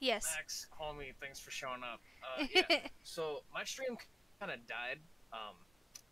Yes. Max, homie, thanks for showing up. Uh, yeah, so my stream kind of died. Um,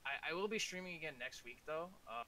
I, I will be streaming again next week though. Uh,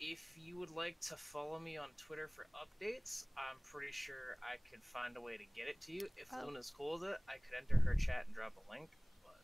if you would like to follow me on Twitter for updates, I'm pretty sure I could find a way to get it to you. If Oh. Luna's cool with it, I could enter her chat and drop a link. But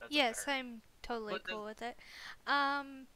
that's yes. I'm totally But cool with it. Um,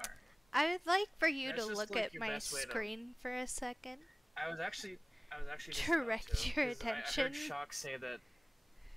Alright. I would like for you That's to look like, at my way to- screen for a second. I was actually, I was actually Direct your 'cause I- I, attention. heard Shock say that.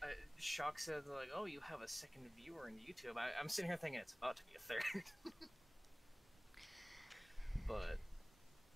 Uh, Shock said like, "Oh, you have a second viewer in YouTube." I, I'm sitting here thinking it's about to be a third. but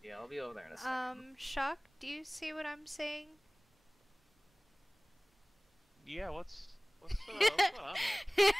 yeah, I'll be over there in a second. Um, Shock, do you see what I'm saying? Yeah, what's what's, uh, what's going on there?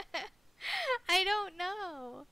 I don't know.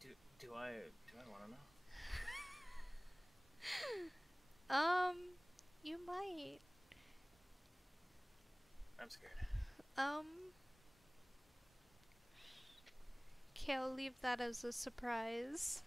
do do I do I want to know? Um, you might. I'm scared. Um. Okay, I'll leave that as a surprise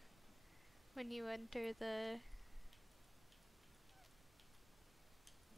when you enter the.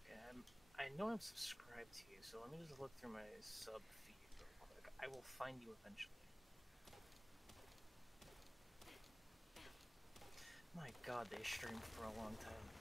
Okay, I'm, I know I'm subscribed to you, so let me just look through my sub feed real quick. I will find you eventually. My God, they streamed for a long time.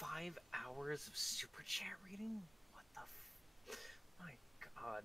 Five hours of super chat reading? What the f- My God.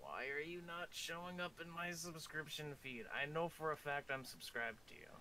Why are you not showing up in my subscription feed? I know for a fact I'm subscribed to you.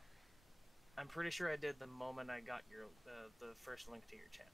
I'm pretty sure I did the moment I got your uh, the first link to your channel.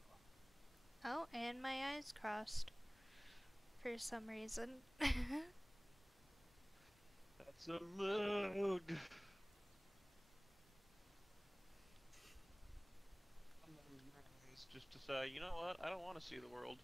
Oh, and my eyes crossed. For some reason. That's a just to say, you know what? I don't want to see the world.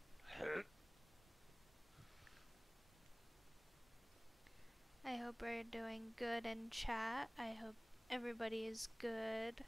I hope we're doing good in chat. I hope everybody is good.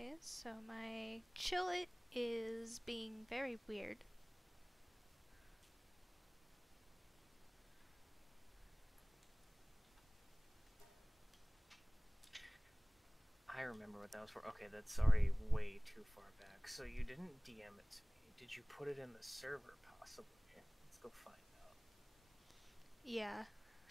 Okay, so my chillet is being very weird. I remember what that was for. Okay, that's already way too far back. So you didn't DM it to me. Did you put it in the server, possibly? Let's go find out. Yeah.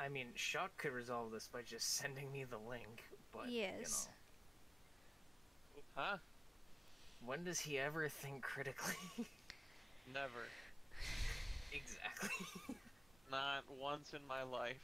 I mean, Shock could resolve this by just sending me the link, but Yes. you know, Huh? when does he ever think critically? Never. Exactly. Not once in my life.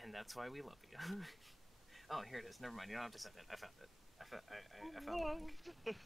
and that's why we love you. oh, here it is. Never mind. You don't have to send it. I found it. I found. I, I, I found the link.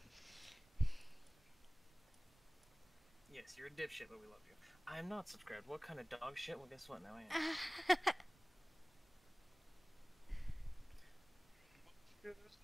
Yes, you're a dipshit, but we love you. I am not subscribed. What kind of dog shit? Well, guess what? Now I am.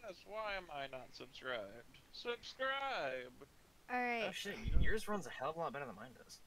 Goodness, why am I not subscribed? Subscribe! Alright. Oh shit, yours runs a hell of a lot better than mine does.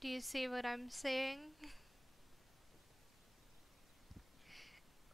do you see what I'm saying?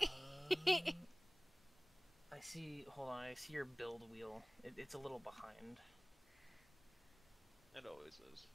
Uh, I see. Hold on. I see your build wheel. It, it's a little behind. It always is.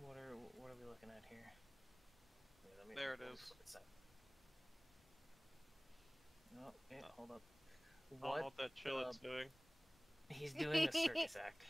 What are What are we looking at here? Wait, let me- There it let me is. Flip it side. No, eh, Oh. hold up. I don't know What? what that chillet's uh, doing. He's doing a circus act.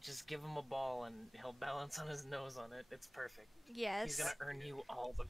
Just give him a ball and he'll balance on his nose on it. It's perfect. Yes. He's gonna earn you all the.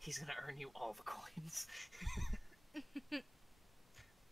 He's gonna earn you all the coins.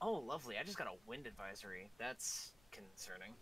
oh, lovely! I just got a wind advisory. That's concerning.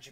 J-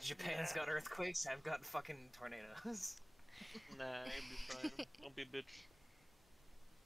Japan's got earthquakes. I've got fucking tornadoes. Nah, you'll be fine. Don't be a bitch.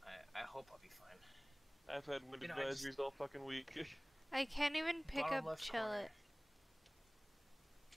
I, I hope I'll be fine. I've had wind You know, I just- advisories all fucking week. I can't even pick Bottom up left corner. Chillet.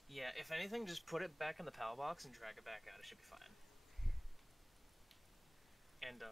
Yeah, if anything, just put it back in the PAL box and drag it back out. It should be fine. And uh,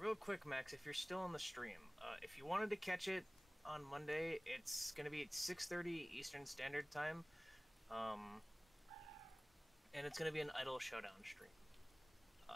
real quick, Max, if you're still on the stream, uh, if you wanted to catch it on Monday, it's gonna be at 6:30 Eastern Standard Time, um, and it's gonna be an Idol Showdown stream.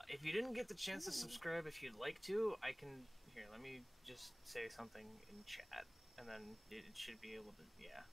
If you didn't get the chance to subscribe, if you'd like to, I can. Here, let me just say something in chat, and then it, it should be able to. Yeah.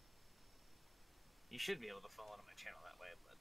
You should be able to follow to my channel that way, but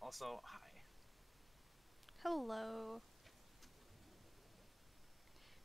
also hi. Hello.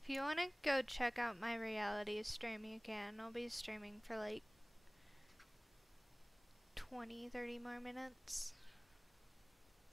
If you want to go check out my reality stream, you can. I'll be streaming for like 20, 30 more minutes.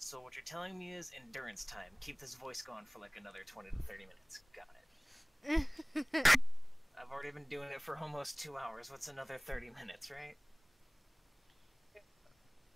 So what you're telling me is endurance time. Keep this voice going for like another 20 to 30 minutes. Got it. I've already been doing it for almost two hours. What's another 30 minutes, right?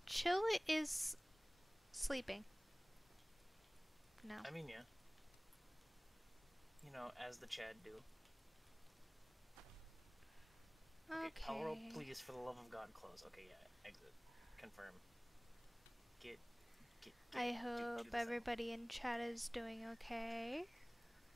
Chill is sleeping. No. I mean, yeah. You know, as the Chad do. Okay, Okay. Roll, please, for the love of God, close. Okay, yeah, exit. Confirm. Get I hope everybody in chat is doing okay.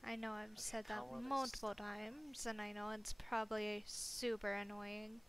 I know I've Okay, said that multiple times, and I know it's probably super annoying.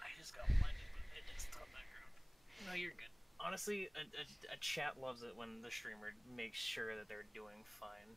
I just got blinded by it just top background. No, you're good. Honestly, a, a, a chat loves it when the streamer makes sure that they're doing fine.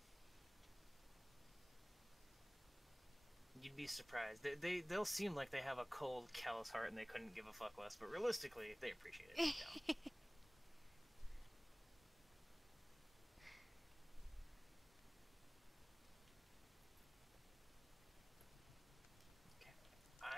You'd be surprised. They, they they'll seem like they have a cold, callous heart and they couldn't give a fuck less, but realistically, they appreciate it.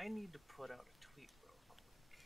I need to put out a tweet real quick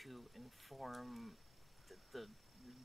to inform the, the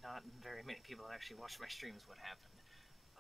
not very many people that actually watch my streams what happened.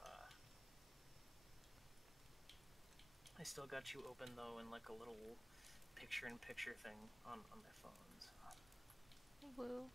Uh, I still got you open though in like a little picture-in-picture thing on on my phones. Woo.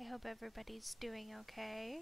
I hope everybody's doing okay.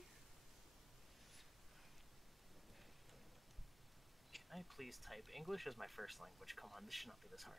Can I please type English as my first language? Come on, this should not be this hard.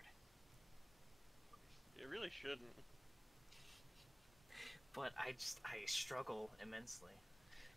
it really shouldn't. But I just I struggle immensely.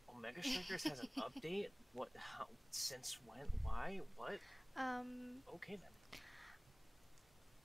Omega Strikers has an update. What? How? Since when? Why? What? Um, Okay then.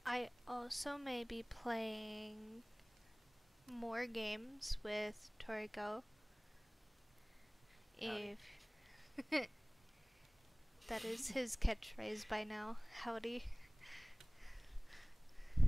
I also may be playing more games with Toriko. Howdy. If that is his catchphrase by now. Howdy.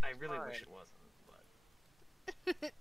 I really wish Fine. it wasn't, but.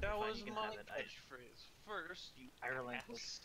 That fine, was my have. I, catchphrase. First, you I relinquish.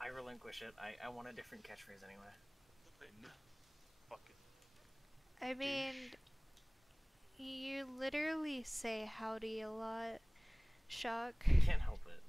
I relinquish it. I, I want a different catchphrase anyway. Fine. Fuck it. I mean, You literally say howdy a lot. Shock. I Can't help it.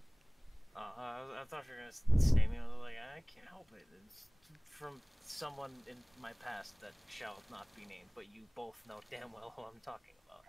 Uh, I, I thought you were gonna say me. I was like, I can't help it. It's from someone in my past that shall not be named, but you both know damn well who I'm talking about.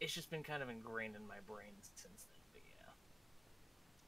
It's just been kind of ingrained in my brain since then. But yeah,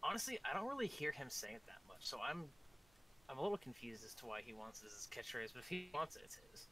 honestly, I don't really hear him say it that much, so I'm I'm a little confused as to why he wants this as catchphrase. But if he wants it, it's his.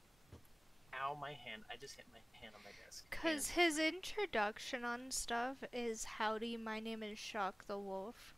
Ow, my hand! I just hit my hand on my desk. Cause his introduction on stuff is howdy, my name is Shock the Wolf.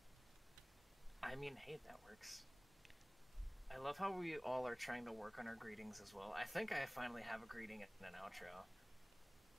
I mean, hey, that works. I love how we all are trying to work on our greetings as well. I think I finally have a greeting and an outro.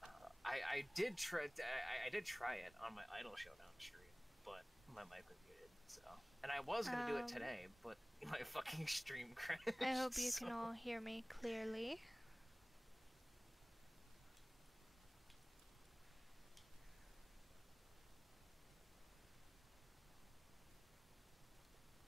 Uh, I I did try I, I did try it on my Idol Showdown stream, but my mic was muted. So, and I was gonna do Um, it today, but my fucking stream crashed. I hope you can all hear me clearly.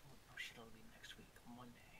Oh shit! It'll be next week, Monday.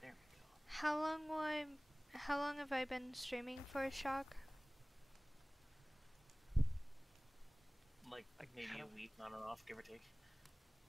There we go. How long will I? How long have I been streaming for Shock? Like I maybe kinda- a week on and off, give or take.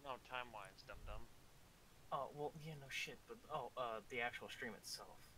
No, time wise, dum dum. Oh well, yeah, no shit, but oh, uh, the actual stream itself.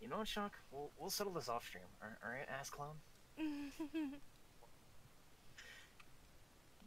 You know what, Shock? We'll we'll settle this off stream. All right, ass clown.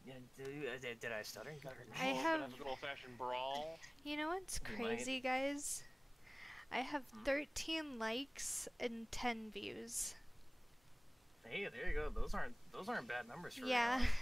Yeah, did, uh, did, did I stutter? You. I We're have- a good old fashioned brawl. you know what's crazy, guys? I have Hmm? 13 likes and 10 views. Hey, there you go. Those aren't those aren't bad numbers for Yeah. reality.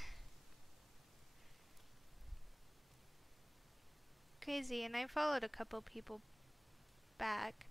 Crazy, and I followed a couple people back.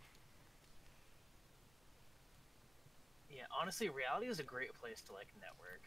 Yeah, honestly, reality is a great place to like network.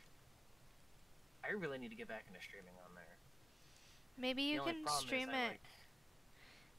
I really need to get back into streaming on there. Maybe you can stream it. like-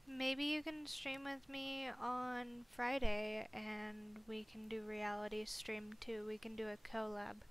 Maybe you can stream with me on Friday and we can do reality stream too. We can do a collab.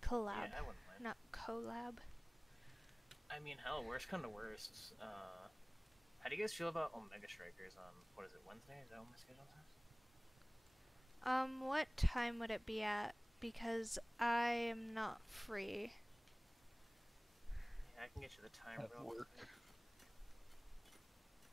Collab. Yeah, I wouldn't mind. Not collab. I mean, hell, worst come to worst. Uh, how do you guys feel about Omega Strikers on what is it Wednesday? Is that when my schedule says? Um, what time would it be at? Because I am not free. Yeah, I can get you the time At real work. quick.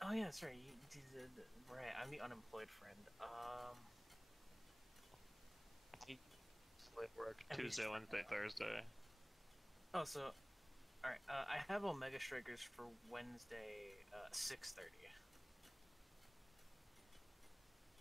Oh yeah, sorry. right. You did the, the- right. I'm the unemployed friend. Um, Late work Tuesday, Wednesday, Thursday. oh so, all right. Uh, I have Omega Strikers for Wednesday, uh, six thirty.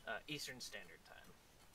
Uh, Eastern Standard Time.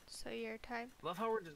So your time. Love how we're. Di-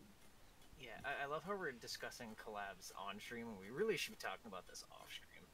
yeah, I, I love how we're discussing collabs on stream, and we really should be talking about this off stream.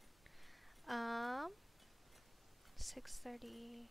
Um, 6.30.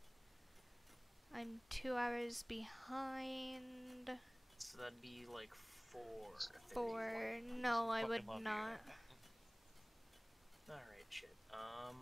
I'm two hours behind. So that'd be like four. Four. No, I would not. All right, shit. Um,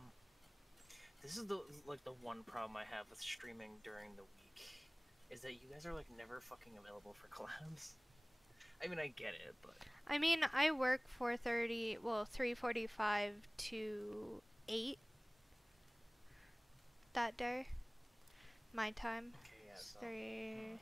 this is the like the one problem I have with streaming during the week, is that you guys are like never fucking available for collabs. I mean, I get it, but I mean, I work 4:30, well, 3:45 to 8 that day. My time. okay, yeah. It's So, 3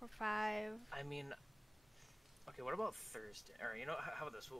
uh, or 5. I mean, okay. What about Thursday? Or you know, how, about this? We,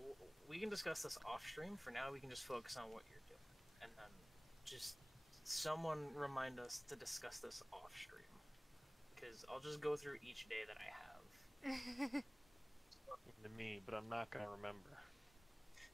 we can discuss this off stream. For now, we can just focus on what you're doing, and then just someone remind us to discuss this off stream, because I'll just go through each day that I have. To me, but I'm not gonna remember.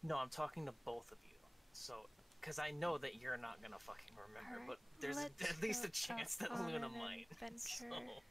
No, I'm talking to both of you. So, because I know that you're not gonna fucking remember, Alright, but there's let's at least a chance that Luna might. adventure. So,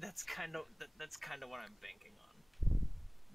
that's kind of that, that's kind of what I'm banking on.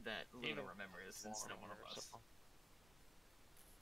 That Luna Even remembers More instead of one of remember, us. so-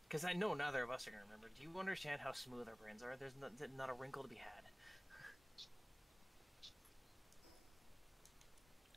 Because I know neither of us are gonna remember. Do you understand how smooth our brains are? There's not, not a wrinkle to be had.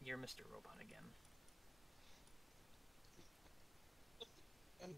You're Mr. Robot again.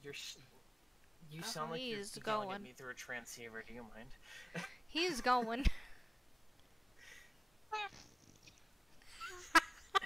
You're. you Oh, sound like you're he's yelling at going. me through a transceiver. Do you mind? He's going.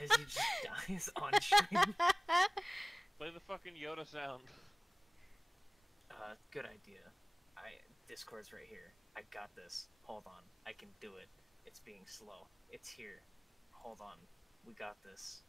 As he just dies on stream. Play the fucking Yoda sound. Uh, good idea. I Discord's right here. I got this. Hold on. I can do it. It's being slow. It's here. Hold on. We got this.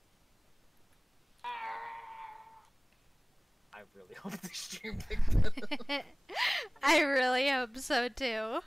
I really hope the stream picked that up. I really hope so too.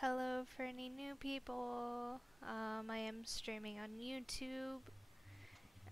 Hello for any new people. Um, I am streaming on YouTube.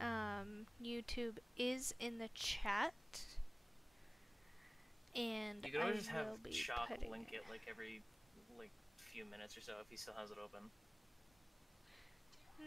Um, YouTube is in the chat. And You can I always just have will be Shock putting link it like every few minutes or so if he still has it open.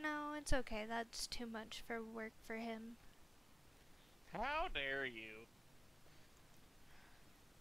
No, it's okay. That's too much for work for him. How dare you?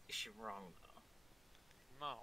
Is she wrong though? No.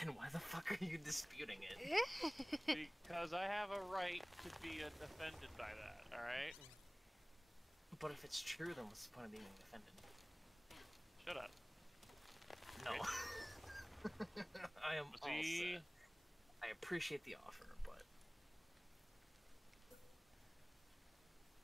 Then why the fuck are you disputing it? Because I have a right to be uh, offended by that, alright? But if it's true, then what's the point of being offended? Shut up. No. I am all See? set. I appreciate the offer, but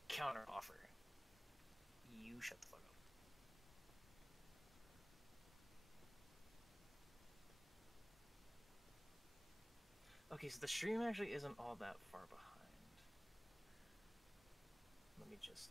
counter offer. You shut the fuck up. Okay, so the stream actually isn't all that far behind. Let me just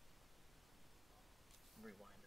rewind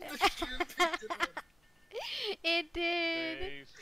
did. The stream picked it did. Face.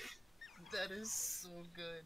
That is so good.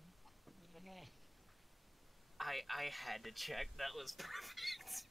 I I had to check. That was perfect.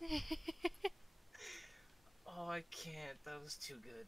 Oh, I can't. That was too good.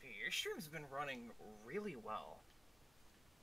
Dude, your stream's been running really well.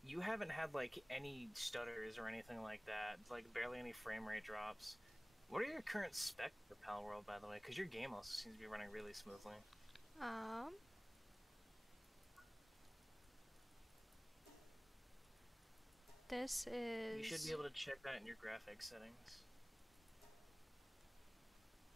You haven't had like any stutters or anything like that. Like barely any frame rate drops. What are your current specs for Pal World, by the way? Because your game also seems to be running really smoothly. um. This is. You should be able to check that in your graphics settings.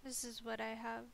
This is what I have.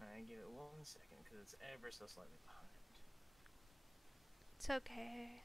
Alright, give it one second because it's ever so slightly behind. It's okay.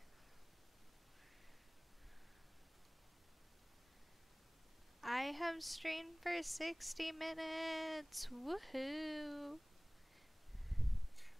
I have streamed for 60 minutes. Woohoo!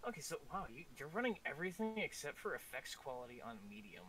Okay, so wow, you, you're running everything except for effects quality on medium.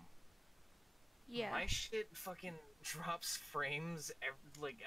Yeah. My shit fucking drops frames. Ev- like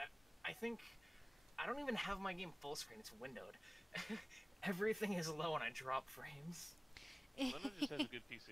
I, I think I don't even have my game full screen. It's windowed. everything is low and I drop frames. Linda just has a good PC.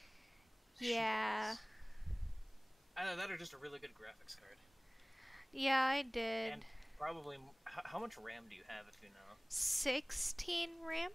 yeah. Either that or just a really good graphics card. Yeah, I did. And probably m- h- how much RAM do you have if you know? 16 RAM?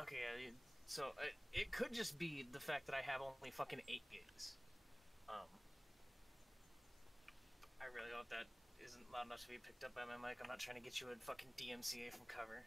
Okay, yeah, so uh, it could just be the fact that I have only fucking eight gigs. Um, I really hope that isn't loud enough to be picked up by my mic. I'm not trying to get you a fucking DMCA from cover.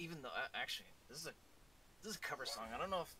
Even though, uh, actually, this is a this is a cover song. I don't know if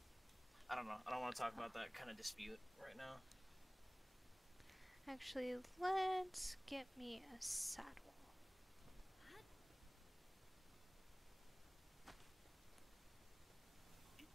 I don't know. I don't want to talk about that kind of dispute right now. Actually, let's get me a saddle.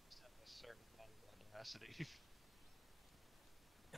Just have a certain amount of audacity.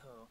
Oh,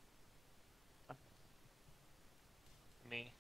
Me.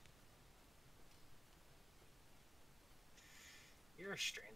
you're a strange one.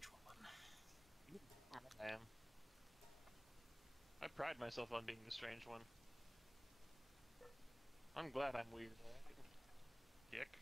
I am. I pride myself on being the strange one. I'm glad I'm weird. Dick.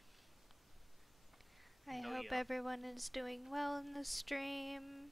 I No, hope yeah. everyone is doing well in the stream.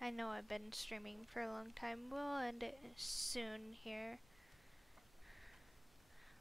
I know I've been streaming for a long time. We'll end it soon here.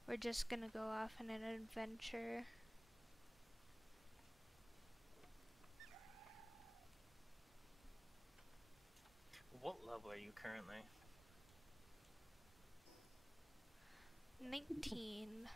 We're just gonna go off on an adventure. What level are you currently? 19.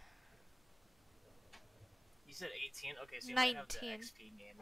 You said 18? Okay, so you might have the XP gain.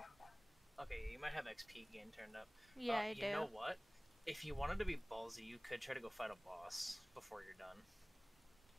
Okay, you might have XP gain turned up. Yeah, Uh, I you do. know what? If you wanted to be ballsy, you could try to go fight a boss before you're done.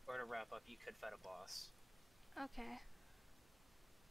Or to wrap up, you could fight a boss. Okay.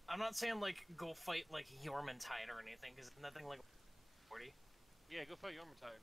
I'm not saying like go fight like Jormuntide or anything, because nothing like 40. Yeah, go fight Jormuntide.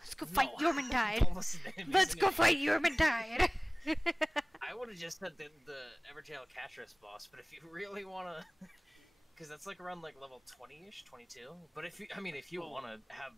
Let's go fight No, Jormuntide. Don't listen to him. Let's go gonna- fight Jormuntide. I would have just said the, the Evertail Katress boss, but if you really wanna, because that's like around like level 20ish, 22. But if you, I mean, if you Well- wanna have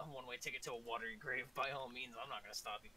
a one-way ticket to a watery grave, by all means, I'm not gonna stop you.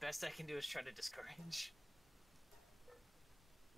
Best I can do is try to discourage.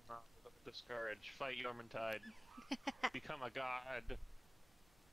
No, don't discourage. Fight Jormuntide. Become a god.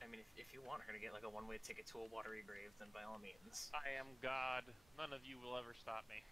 I mean, if, if you want her to get like a one-way ticket to a watery grave, then by all means. I am god. None of you will ever stop me.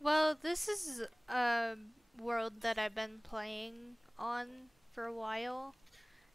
well, this is a world that I've been playing on for a while.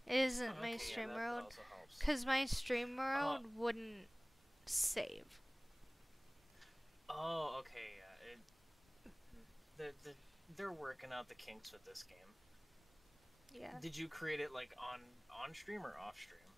It isn't Oh, my okay, yeah, stream that world. Because my stream Uh-huh. world wouldn't save. Oh, okay, yeah. It, the, the, they're working out the kinks with this game. Yeah. Did you create it like on on stream or off stream?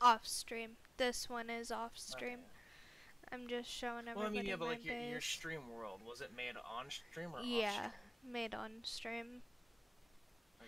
Off stream. This one is off stream. Okay. I'm just showing everybody Well, I mean, yeah, but like your, your stream world was it made on stream or off Yeah. stream? Made on stream.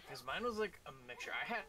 Because mine was like a mixture. I had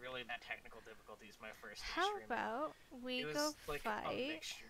really bad technical difficulties my first How streaming. about we it was go like a fight? mixture.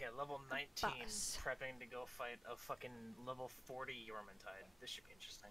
Yeah, level 19, Bus. prepping to go fight a fucking level 40 Jormuntide. This should be interesting.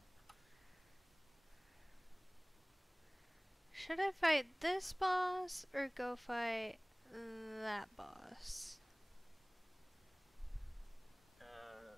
Should I fight this boss or go fight that boss? Uh,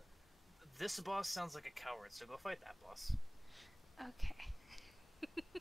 this boss sounds like a coward, so go fight that boss. Okay.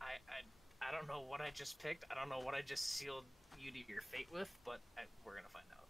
I, I, I don't know what I just picked. I don't know what I just sealed you to your fate with, but I, we're gonna find out.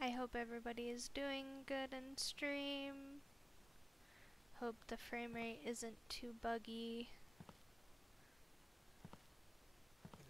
I hope everybody is doing good in stream. Hope the frame rate isn't too buggy.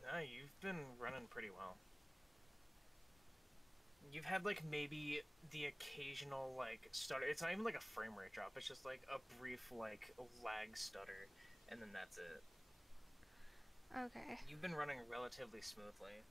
No, you've been running pretty well. You've had like maybe the occasional like stutter. It's not even like a frame rate drop. It's just like a brief like lag stutter, and then that's it. Okay. You've been running relatively smoothly,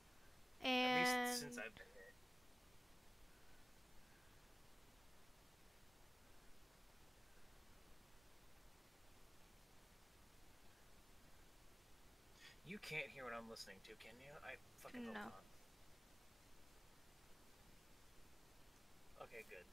at And least since I've been here. You can't hear what I'm listening to, can you? I fucking hope No. not. Okay, good.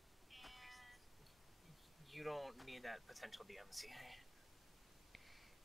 You don't need that potential DMCA.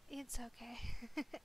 it's okay.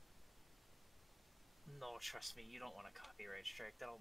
No, trust me, you don't want a copyright strike. That'll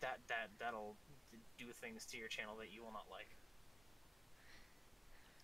that that that'll do things to your channel that you will not like.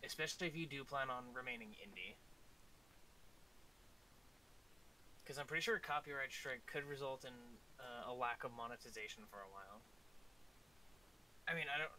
Especially if you do plan on remaining indie. Because I'm pretty sure a copyright strike could result in uh, a lack of monetization for a while. I mean, I don't.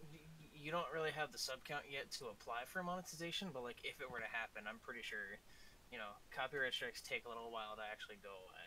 You don't really have the sub count yet to apply for monetization, but like if it were to happen, I'm pretty sure, you know, copyright strikes take a little while to actually go away.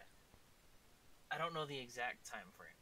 I don't know the exact time frame.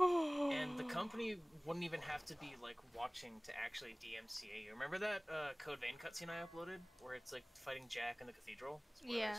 and the company wouldn't even have to be like watching to actually DMCA you. Remember that uh, Code Vein cutscene I uploaded where it's like fighting Jack in the cathedral? Yeah.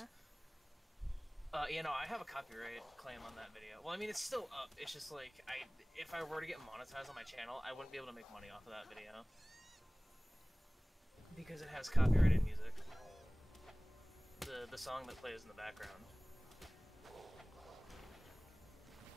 Uh, you know, I have a copyright claim on that video. Well, I mean, it's still up. It's just like I, if I were to get monetized on my channel, I wouldn't be able to make money off of that video because it has copyrighted music. The the song that plays in the background.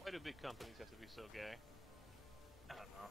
Why do big companies have to be so gay? I don't know.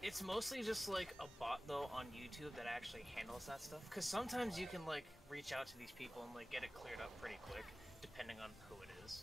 It's mostly just like a bot though on YouTube that actually handles that stuff. Cause sometimes you can like reach out to these people and like get it cleared up pretty quick, depending on who it is.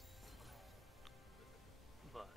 But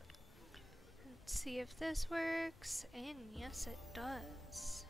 let's see if this works, and yes it does.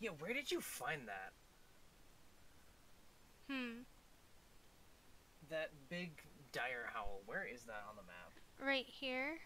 Yeah, where did you find that? Hmm. That big Direhowl. Where is that on the map? Right here.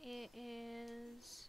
It is.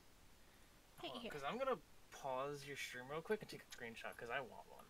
Right here. Because I'm gonna pause your stream real quick and take a screenshot because I want one.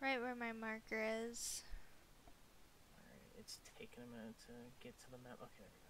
Right where my marker is. Alright, it's taking a minute to get to the map. Okay, there we go.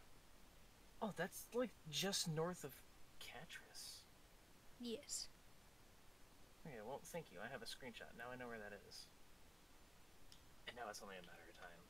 Oh, that's like just north of Katress. Yes. Okay, well, thank you. I have a screenshot. Now I know where that is. And now it's only a matter of time.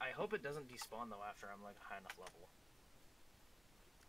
I hope it doesn't despawn though after I'm like high enough level.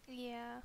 Yeah.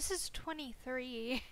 This is 23.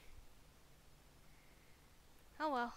oh well.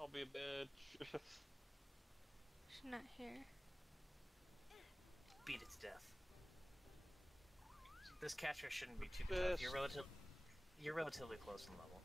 I'll be a bitch. She's not here. Beat it to death. This Katress shouldn't be too tough. You're Yes. relative. You're relatively close in level.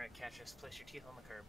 All right, Katress, place your teeth on the curb.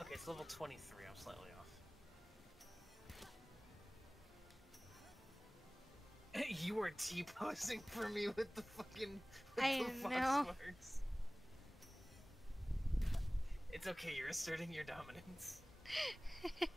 Okay, it's level 23. I'm slightly off. you were T-posing for me with the fucking. With I the know. marks. It's okay. You're asserting your dominance.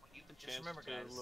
When you have the Just remember, guys,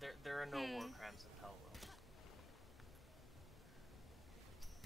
There, there are no war Hmm. crimes in Palworld.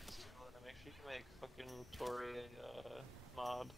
Selena, make sure you make fucking Tori a uh, mod.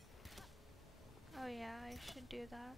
Oh yeah, I should do that.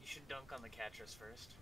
You should dunk on the Katress first.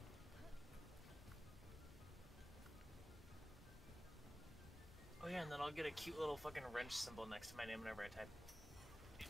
Oh yeah, and then I'll get a cute little fucking wrench symbol next to my name whenever I type.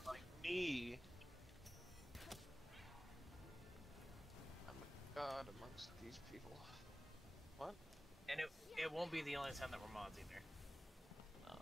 Like me. God amongst these people. What? And it it won't be the only time that we're mods either. No.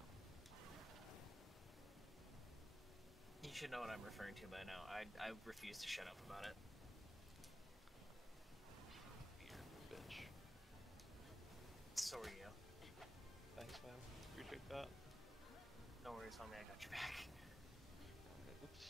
You should know what I'm referring to by now. I I refuse to shut up about it. You're a bitch. So are you. Thanks, man. Appreciate that. No worries, homie. I got your back. Oops.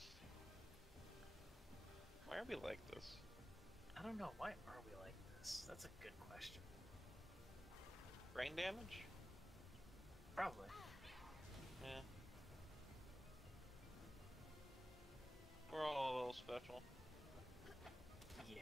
Why are we like this? I don't know. Why are we like this? That's a good question. Brain damage? Probably. Yeah. We're all a little special. Yeah.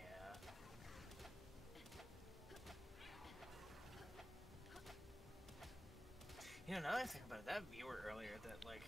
You know, now that I think about it, that viewer earlier that like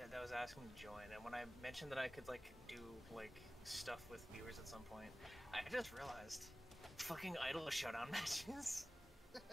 that, that was asking to join, and when I mentioned that I could like do like stuff with viewers at some point, I just realized fucking idol showdown matches.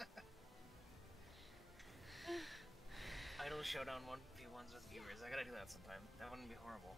idol showdown one v ones with viewers. I gotta do that sometime. That wouldn't be horrible.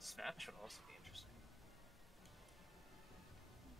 Smash would also be interesting.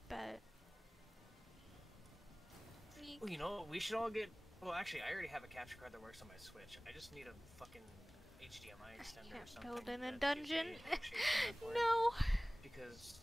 But Well, you know, we should all get. Well, actually, I already have a capture card that works on my Switch. I just need a fucking HDMI extender or something. build in a that gives me dungeon. HDMI for it, no. Because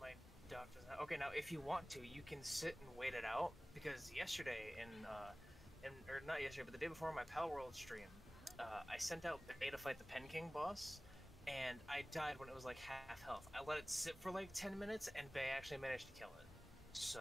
my dock doesn't. Okay, now if you want to, you can sit and wait it out. Because yesterday, in uh, in or not yesterday, but the day before my Pal World stream, uh, I sent out Bay to fight the Penking boss, and I died when it was like half health. I let it sit for like ten minutes, and Bay actually managed to kill it. So,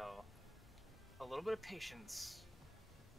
a little bit of patience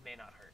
may not hurt.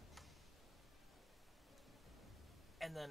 And then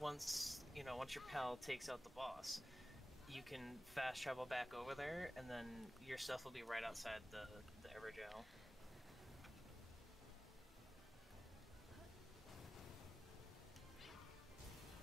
once, you know, once your pal takes out the boss, you can fast travel back over there and then your stuff will be right outside the, the ever jail.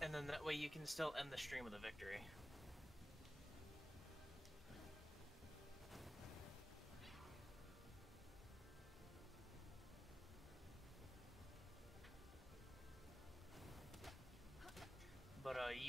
And then that way you can still end the stream with a victory.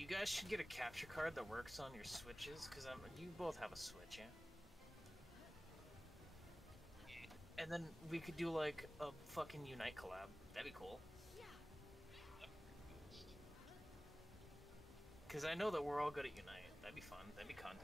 You guys should get a capture card that works on your switches, because um, you both have a switch, yeah? And then we could do like a fucking Unite collab. That'd be cool. Because I know that we're all good at Unite. That'd be fun. That'd be content.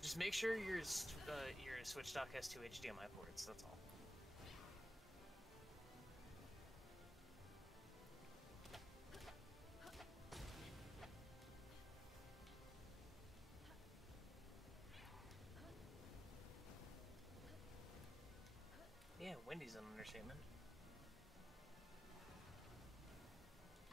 Just make sure your uh, your Switch dock has two HDMI ports. That's all.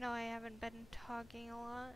Know I haven't been talking a lot.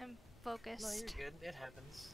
I'm focused. No, you're good. It happens.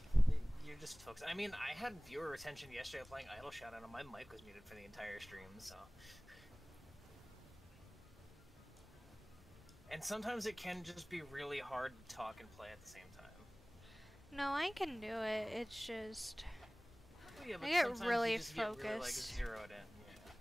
You're just focused. I mean, I had viewer retention yesterday playing Idle Shot, and my mic was muted for the entire stream, so. And sometimes it can just be really hard to talk and play at the same time. No, I can do it. It's just Well, yeah, I get really just get really, like, focused. zeroed in. Yeah.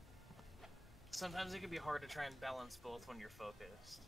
Sometimes it can be hard to try and balance both when you're focused.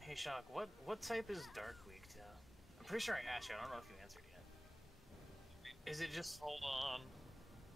Hey Shock, what what type is Dark weak to? I'm pretty sure I asked you. I don't know if you answered yet. Is it just Hold on.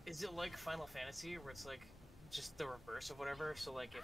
is it like Final Fantasy where it's like just the reverse of whatever? So like if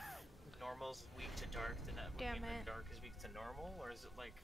normal's weak to dark, then that would Damn mean it. that dark is weak to normal, or is it like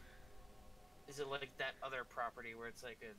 is it like that other property where it's like a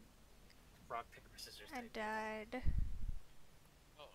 rock paper scissors I type? died. Oh.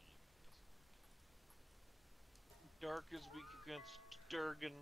Dark is weak against Durgan.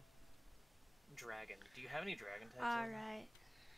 Dragon. Do you have any dragon types? All in? right.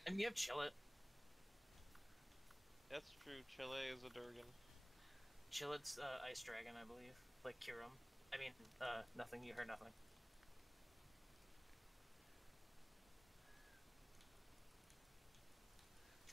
I mean, you have Chillet. That's true. Chile is a Durgan. Chillet's uh, ice dragon, I believe. Like Kyurem. I mean, uh, nothing. You heard nothing.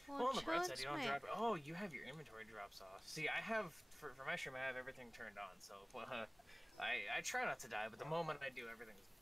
Well, on the bright side, you don't my- drop. Oh, you have your inventory drops off. See, I have for, for my stream, I have everything turned on. So uh, I I try not to die, but the moment I do, everything's gone,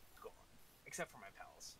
except for my pals.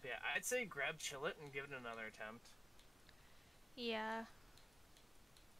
But yeah, I'd say grab Chillet and give it another attempt. Yeah.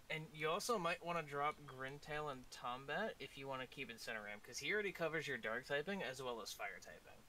And you also might want to drop Grintale and Tombat if you want to keep it Incineram, because he already covers your dark typing as well as fire typing.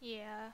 Yeah.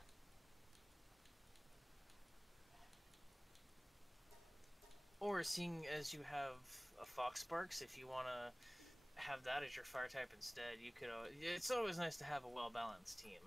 Or seeing as you have a Foxparks, if you want to have that as your fire type instead, you could. Uh, it's always nice to have a well balanced team.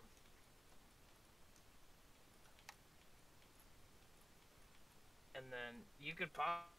And then you could po-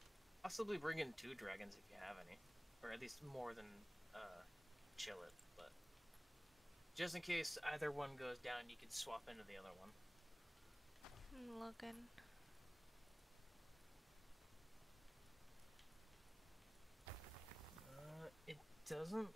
possibly bring in two dragons if you have any, or at least more than uh, Chillet. But just in case either one goes down, you could swap into the other one. I'm looking. Uh, it doesn't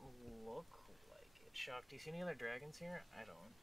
look like it. Shock, do you see any other dragons here? I don't.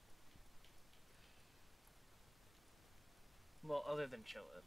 Well, other than Chillet.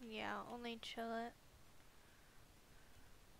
Yeah, only Chillet.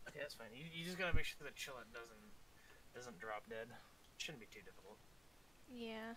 Okay, that's fine. You, you just gotta make sure that Chillet doesn't doesn't drop dead. Shouldn't be too difficult. Yeah.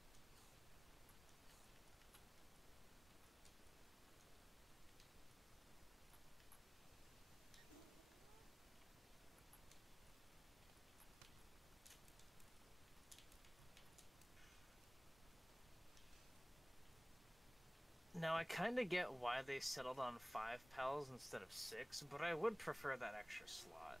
Now I kind of get why they settled on five pals instead of six, but I would prefer that extra slot.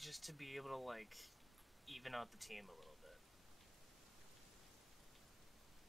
Just to be able to like even out the team a little bit.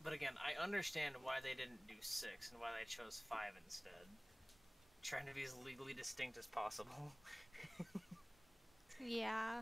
But again, I understand why they didn't do six and why they chose five instead. Trying to be as legally distinct as possible. Yeah.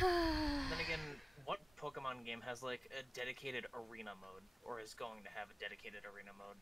Then again, what Pokemon game has like a dedicated arena mode, or is going to have a dedicated arena mode?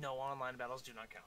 No online battles do not count.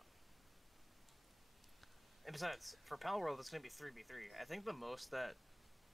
And besides, for Palworld, it's going to be 3v3. I think the most that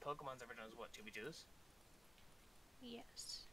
Pokemon's ever done is what, 2v2s? yes.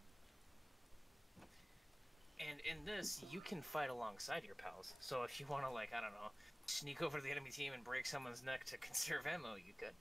And in this, you can fight alongside your pals. So if you want to, like, I don't know, sneak over to the enemy team and break someone's neck to conserve ammo, you could.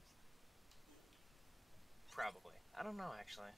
Probably. I don't know, actually.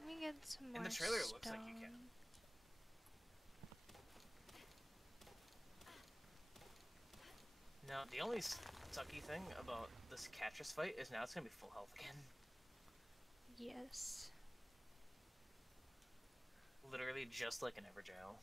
Let me get some more In the trailer, it looks like you can. stone. Now, the only sucky thing about this Katress fight is now it's going to be full health again. Yes. Literally just like an Everjail.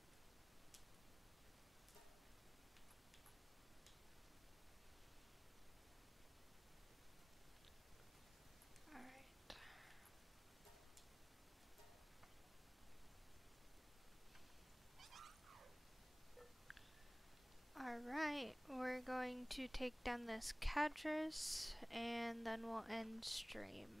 Alright. Alright, we're going to take down this Katress and then we'll end stream.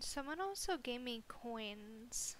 Someone also gave me coins.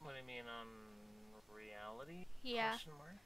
What do you mean on reality? Yeah. Question mark?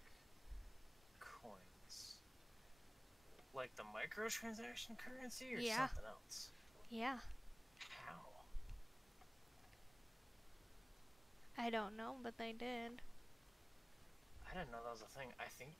Coins. Like the microtransaction currency or Yeah. something else? Yeah. How? I don't know, but they did. I didn't know that was a thing. I think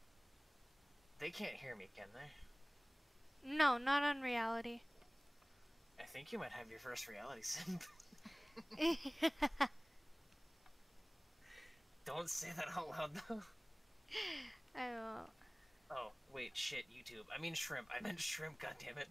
they can't hear me, can they? No, not on reality. I think you might have your first reality simp. Don't say that out loud though. I won't. Oh, wait, shit, YouTube. I mean shrimp. I meant shrimp, God damn it.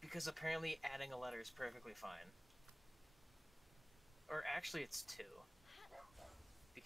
Because apparently adding a letter is perfectly fine. Or actually, it's two.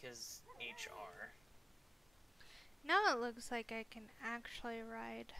Because HR. Now it looks like I can actually ride.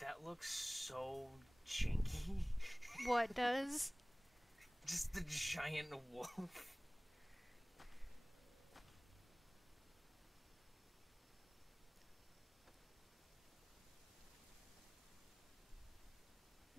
That looks so janky. What does? Just the giant wolf.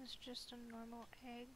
It's just a normal egg.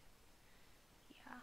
Yeah.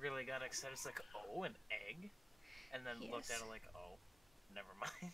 Really got excited. It's like, oh, an egg? And then looked at it like, oh, never mind.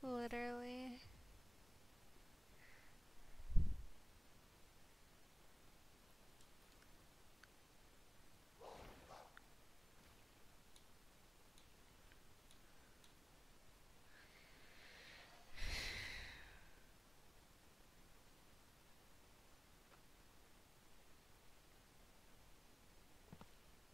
Literally.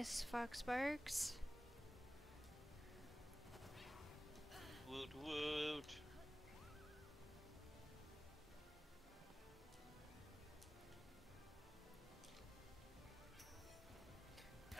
Nice, Foxparks. Woot woot.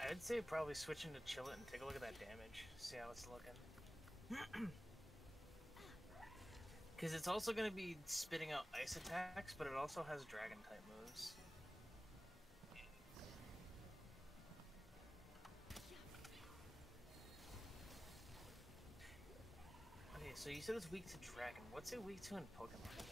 I'd say probably switching to Chillet and take a look at that damage. See how it's looking. Because it's also going to be spitting out ice attacks, but it also has dragon type moves. So you said it's weak to dragon. What's it weak to in Pokemon?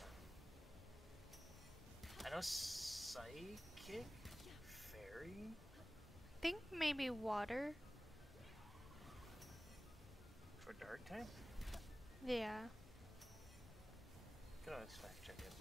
I know Psychic? Fairy? I Think maybe water? For Dark type? Yeah. Could always fact check it.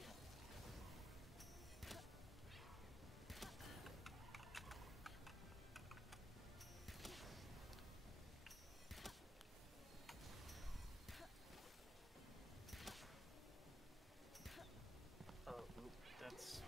Oh, oop, that's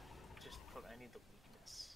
just put. I need the weakness.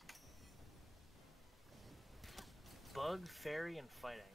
Bug, fairy, and fighting.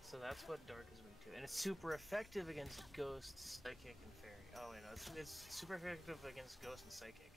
So that's what Dark is weak to. And it's super effective against Ghost, Psychic, and Fairy. Oh, wait, no, it's, it's super effective against Ghost and Psychic.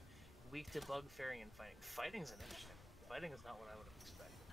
Weak to Bug, Fairy, and Fighting. Fighting's an interesting. Fighting is not what I would have expected.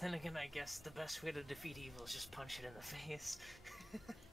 Then again, I guess the best way to defeat evil is just punch it in the face.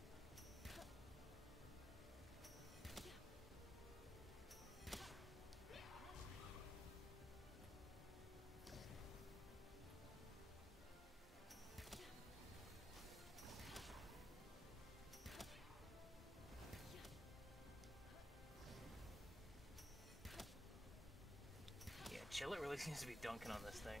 really seems to be dunking on this thing.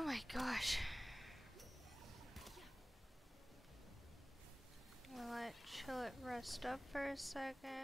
Oh my gosh. I'll let Chillet rest up for a second.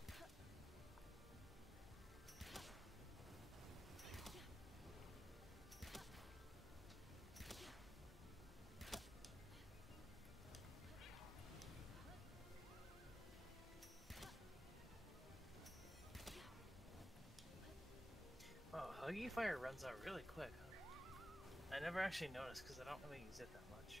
Huggy Fire runs out really quick. Huh? I never actually noticed because I don't really use it that much.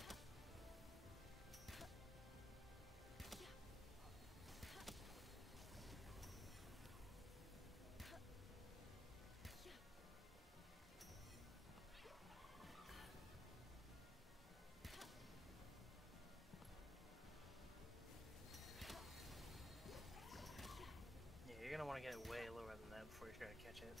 Want to get way lower than that before you try to catch it.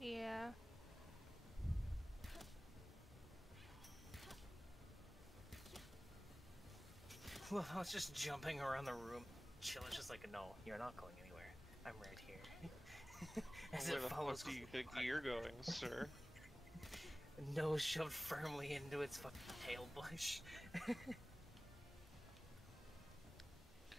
Yeah. Well, I was just jumping around the room. Chilla's just like, a no, you're not going anywhere. I'm right here. As Where it the follows fuck do you think you're going, sir? nose shoved firmly into its fucking tail bush.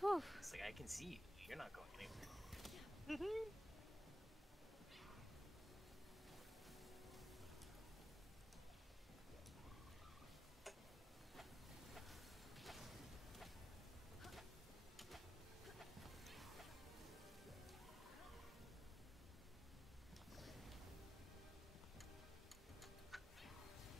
Whew. It's like, I can see you. You're not going anywhere.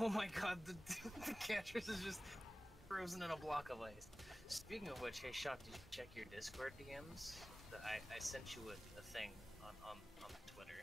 Oh my god, the, the Katress is just frozen in a block of ice. Speaking of which, hey Shock, did you check your Discord DMs? The, I, I sent you a, a thing on, on, on Twitter.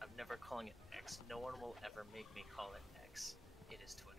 I'm never calling it X. No one will ever make me call it X. It is Twitter.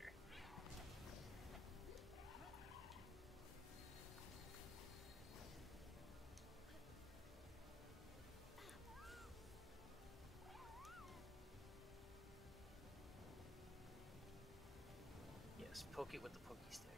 Yes, poke it with the pokey stick.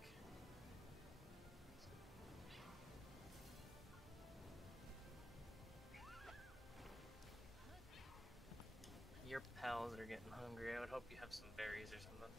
Pals are getting hungry. I would hope you have some berries or something.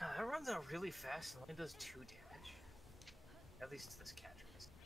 Ah, that runs out really fast and only does two damage. At least this catcher. No,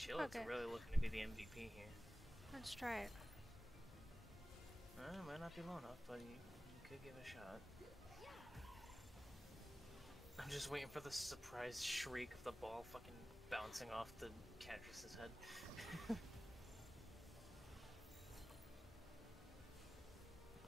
Chill's Okay, really looking to be the MVP here. let's try it. Uh, it might not be low enough, but you, you could give it a shot. I'm just waiting for the surprise shriek of the ball fucking bouncing off the Katress's head.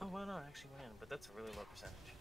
oh, well, no, it actually went in, but that's a really low percentage.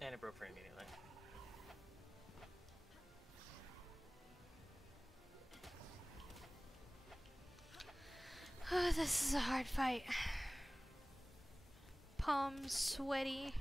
And it broke free immediately. Oh, this is a hard fight. Palms sweaty,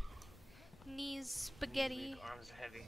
knees spaghetti. Weak, arms heavy.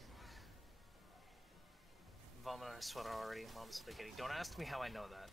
Vomit on a sweater already, mom's spaghetti. Don't ask me how I know that.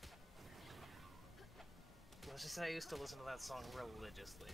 Let's just say I used to listen to that song religiously.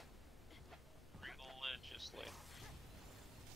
Religiously.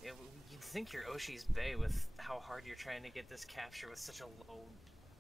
Yeah, you'd think you're Oshi's Bay with how hard you're trying to get this capture with such a low,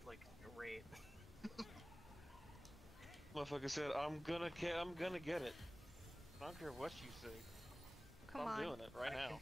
like, rate. Motherfucker said, "I'm gonna get, I'm gonna get it. I don't care what you say. Come I'm on. doing it right now."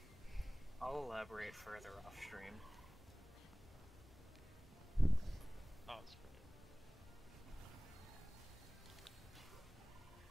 I'll elaborate further off stream. Oh, it's great.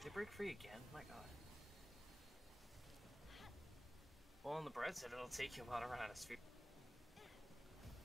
Did it break free again? My god. Well, on the bread said it'll take you a while to run out of sphere.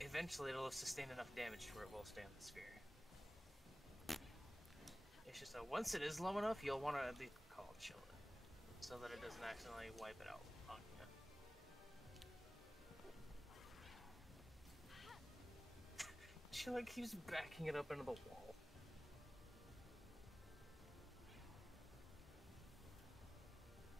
Eventually, it'll have sustained enough damage to where it will stay on the sphere. It's just that once it is low enough, you'll want to at least call Chillet, so that it doesn't accidentally wipe it out on you. Like keeps backing it up into the wall.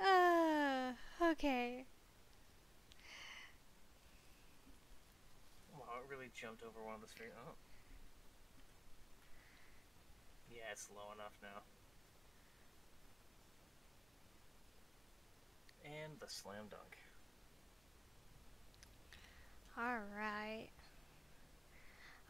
Uh, okay. Wow, it really jumped over one of the spheres. Oh. Yeah, it's low enough now. And the slam dunk. Alright.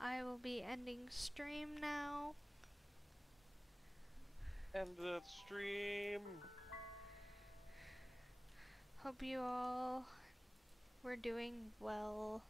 I will be ending stream now. End the stream. Hope you all were doing well.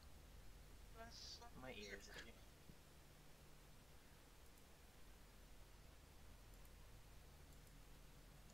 My ears.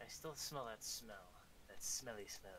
I still smell that smell. That smelly smell.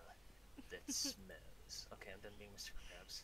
That smells. Okay, I'm done being Mr. Krabs.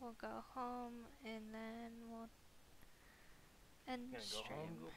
We'll go home and then we'll end I'm gonna go stream. home, go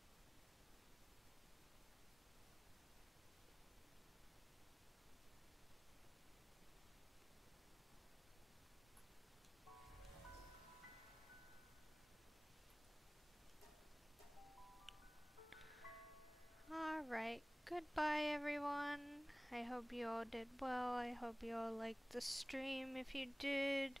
hope you all did well. I hope you all liked the stream. If you did,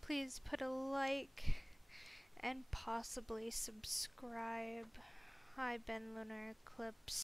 please put a like and possibly subscribe. I've been Lunar Eclipse.